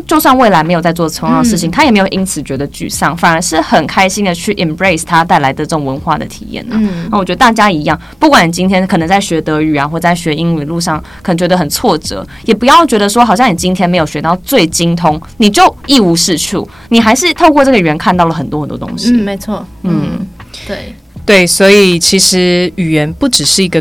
就算未来没有在做同样的事情，她也没有因此觉得沮丧，反而是很开心的去 embrace 它带来的这种文化的体验呢。那我觉得大家一样，不管你今天可能在学德语啊，或在学英语路上，可能觉得很挫折，也不要觉得说好像你今天没有学到最精通，你就一无是处。你还是透过这个语言看到了很多很多东西。嗯，没错。嗯。嗯，对对，所以其实语言不只是一个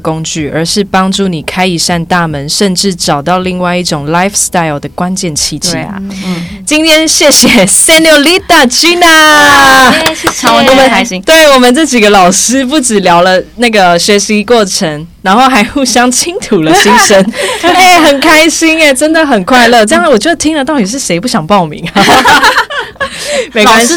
工具，而是帮助你开一扇大门，甚至找到另外一种 lifestyle 的关键契机。对啊，嗯，今天谢谢 Senorita Gina，谢谢，我们开心。对我们这几个老师，不止聊了那个学习过程，然后还互相倾吐了心声，哎、欸，很开心哎，真的很快乐。这样我就听了，到底是谁不想报名？老师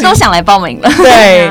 都想来报名了。对，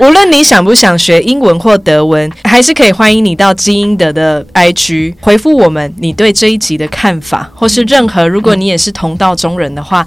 无论你想不想学英文或德文，还是可以欢迎你到基英德的 IG 回复我们你对这一集的看法，或是任何，如果你也是同道中人的话。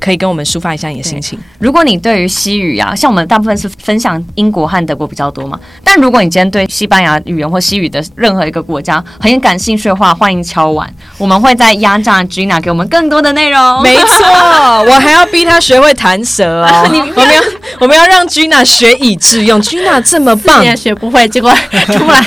可以跟我们抒发一下你的心情。如果你对于西语啊，像我们大部分是分享英国和德国比较多嘛，但如果你今天对西班牙语言或西语的任何一个国家很感兴趣的话，欢迎敲碗，我们会在压榨 Gina 给我们更多的内容。没错，我还要逼他学会弹舌哦。我们要我们要让 Gina 学以致用，Gina 这么棒，也学不会，结果出来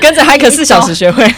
跟着海可四小时学会。哎，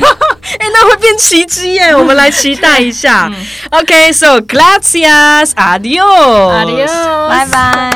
那会变奇迹耶！我们来期待一下。OK，so gracias，adios，adios，拜拜。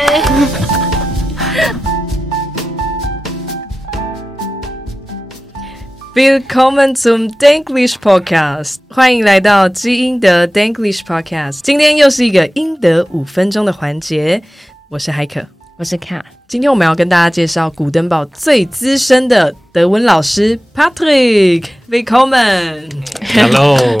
Welcome to Denglisch Podcast，欢迎来到基英的 Denglisch Podcast。今天又是一个英德五分钟的环节，我是海可。我是 Cat，今天我们要跟大家介绍古登堡最资深的德文老师 Patrick。Willkommen。Hello。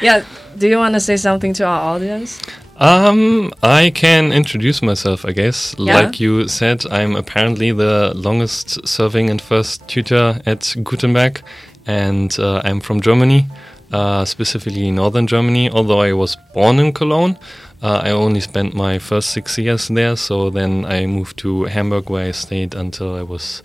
Yeah, do you want to say something to our audience? Um, I can introduce myself, I guess. Yeah? Like you said, I'm apparently the longest serving and first tutor at Gutenberg, and uh, I'm from Germany. uh, specifically northern Germany. Although I was born in Cologne, uh, I only spent my first six years there. So then I moved to Hamburg, where I stayed until I was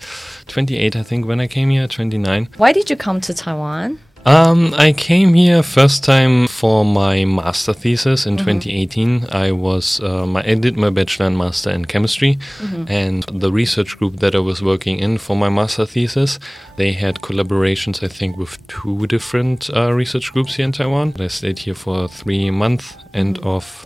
28, I think, when I came here, 29. Why did you come to Taiwan? Um, I came here first time for my master thesis in mm-hmm. 2018. I was um, I did my bachelor and master in chemistry, mm-hmm. and the research group that I was working in for my master thesis, they had collaborations I think with two different uh, research groups here in Taiwan. I stayed here for three months, end mm-hmm. of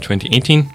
2018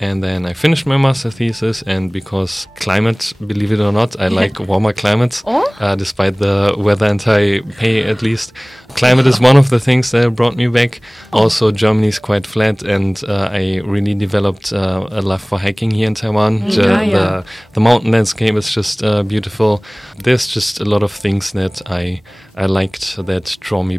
and then I finished my master thesis. And because climate, believe it or not, I like warmer climates, oh? uh, despite the weather and in Taipei at least. Climate is one of the things that brought me back. Oh. Also, Germany is quite flat, and uh, I really developed uh, a love for hiking here in Taiwan. Mm, yeah, yeah. The, the mountain landscape is just uh, beautiful. There's just a lot of things that I I liked that draw me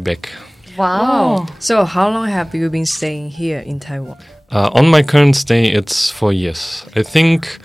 back. Wow. wow. So, how long have you been staying here in Taiwan? Uh, on my current stay, it's four years. I think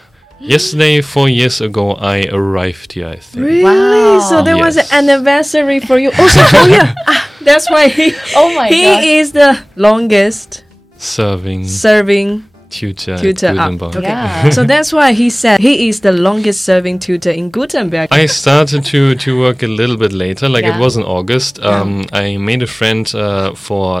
yesterday, four years ago, I arrived here. I think. Really? Wow. So there yes. was an anniversary for you. Also, oh yeah, ah, that's why he. Oh my he God. is the longest serving serving tutor, tutor Gutenberg. Okay. Yeah. so that's why he said he is the longest serving tutor in Gutenberg. I started to, to work a little bit later, like yeah. it was in August. Um, yeah. I made a friend uh, for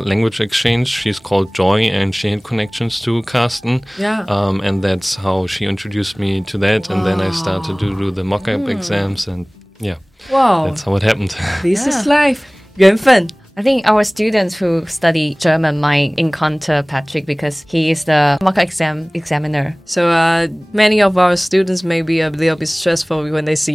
language exchange. She's called Joy and she had connections to Carsten. Yeah. Um, and that's how she introduced me to that. Wow. And then I started to do the mock up mm. exams and yeah. Wow. That's how it happened. This is life. 缘分。I think our students who study German might encounter Patrick because he is the mock exam examiner. So uh, many of our students may be a little bit stressful when they see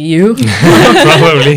you. Probably.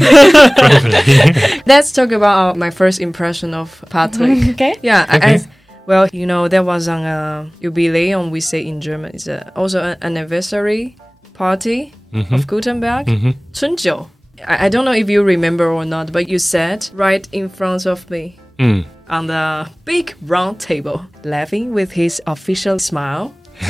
Probably. Let's talk about my first impression of Patrick. okay. Yeah. Okay. I, well, you know, there was an uh, Jubiläum, we say in German. It's uh, also an anniversary party mm -hmm. of Gutenberg. Mm -hmm. 春酒. I don't know if you remember or not, but you sat right in front of me mm. on the big round table, laughing with his official smile.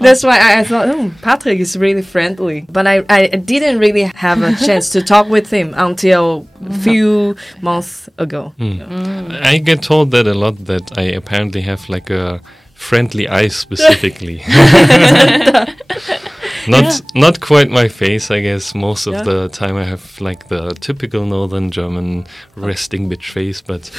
That's why I, thought, oh, Patrick is really friendly. But I, I didn't really have a chance to talk with him until a few months ago. Mm. Mm. I get told that a lot that I apparently have like a friendly eye specifically. not yeah. not quite my face, I guess. Most of yeah. the time, I have like the typical Northern German resting bitch face, but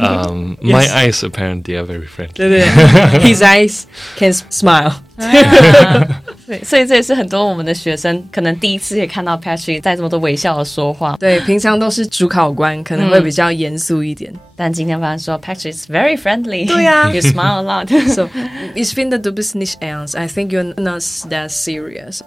um, yes. my eyes apparently are very friendly. His eyes can smile. 对，所以这也是很多我们的学生可能第一次也看到 Patrick 在这么多微笑的说话。对，平常都是主考官，可能会比较严肃一点。但今天发现说 Patrick is very friendly。对呀，You smile a lot。So ich finde du bist nicht ernst. I think you're not that serious.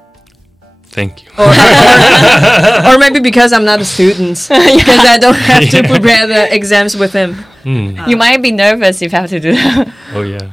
Thank you. Or, or, or, maybe because I'm not a student, because I don't have to prepare the exams with him. Mm. Uh, you might be nervous if you have to do that. Oh yeah.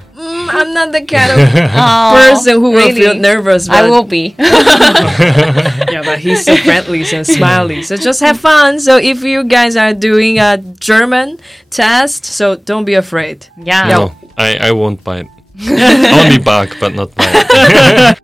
I'm not the kind of oh, person who will feel nervous. But I will be. yeah, but he's so friendly, so smiley. So just have fun. So if you guys are doing a German test, so don't be afraid. Yeah. No, I, I won't bite. Only bark, but not bite.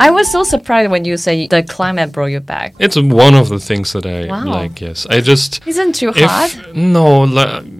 I was so surprised when you say the climate brought you back. It's one of the things that I wow. like. Yes, I just isn't too hot. No,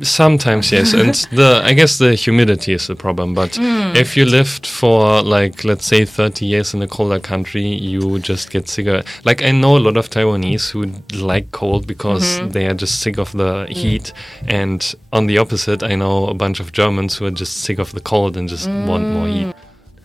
sometimes yes, and the I guess the humidity is the problem. But mm. if you lived for like let's say thirty years in a colder country, you just get sick sicker. Like I know a lot of Taiwanese who like cold because mm -hmm. they are just sick of the mm. heat, and on the opposite, I know a bunch of Germans who are just sick of the cold and just want more heat.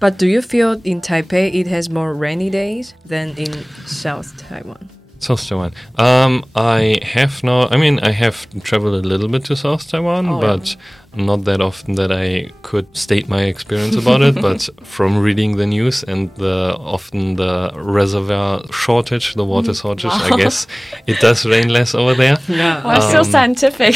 But do you feel in Taipei it has more rainy days than in South Taiwan? South Taiwan. Um, I have not. I mean, I have traveled a little bit to South Taiwan, oh, but yeah. not that often that I could state my experience about it. But from reading the news and the often the reservoir shortage, the water mm. shortage, wow. I guess it does rain less over there. Yeah, well, um, so scientific.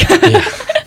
yeah.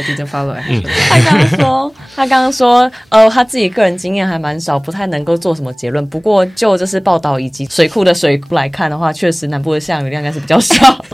I didn't follow action。他刚刚说，他刚刚说，呃，他自己个人经验还蛮少，不太能够做什么结论。不过就就是报道以及水库的水来看的话，确实南部的降雨量应该是比较少。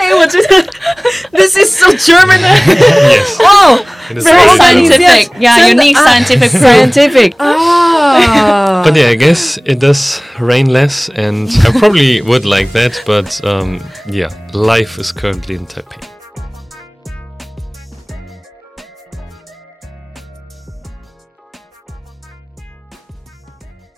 哎，我觉得 this is so German. Yes. Oh, very scientific. Yeah, unique scientific, scientific. Ah. But yeah, I guess it does rain less, and I probably would like that. But um, yeah, life is currently in Taipei.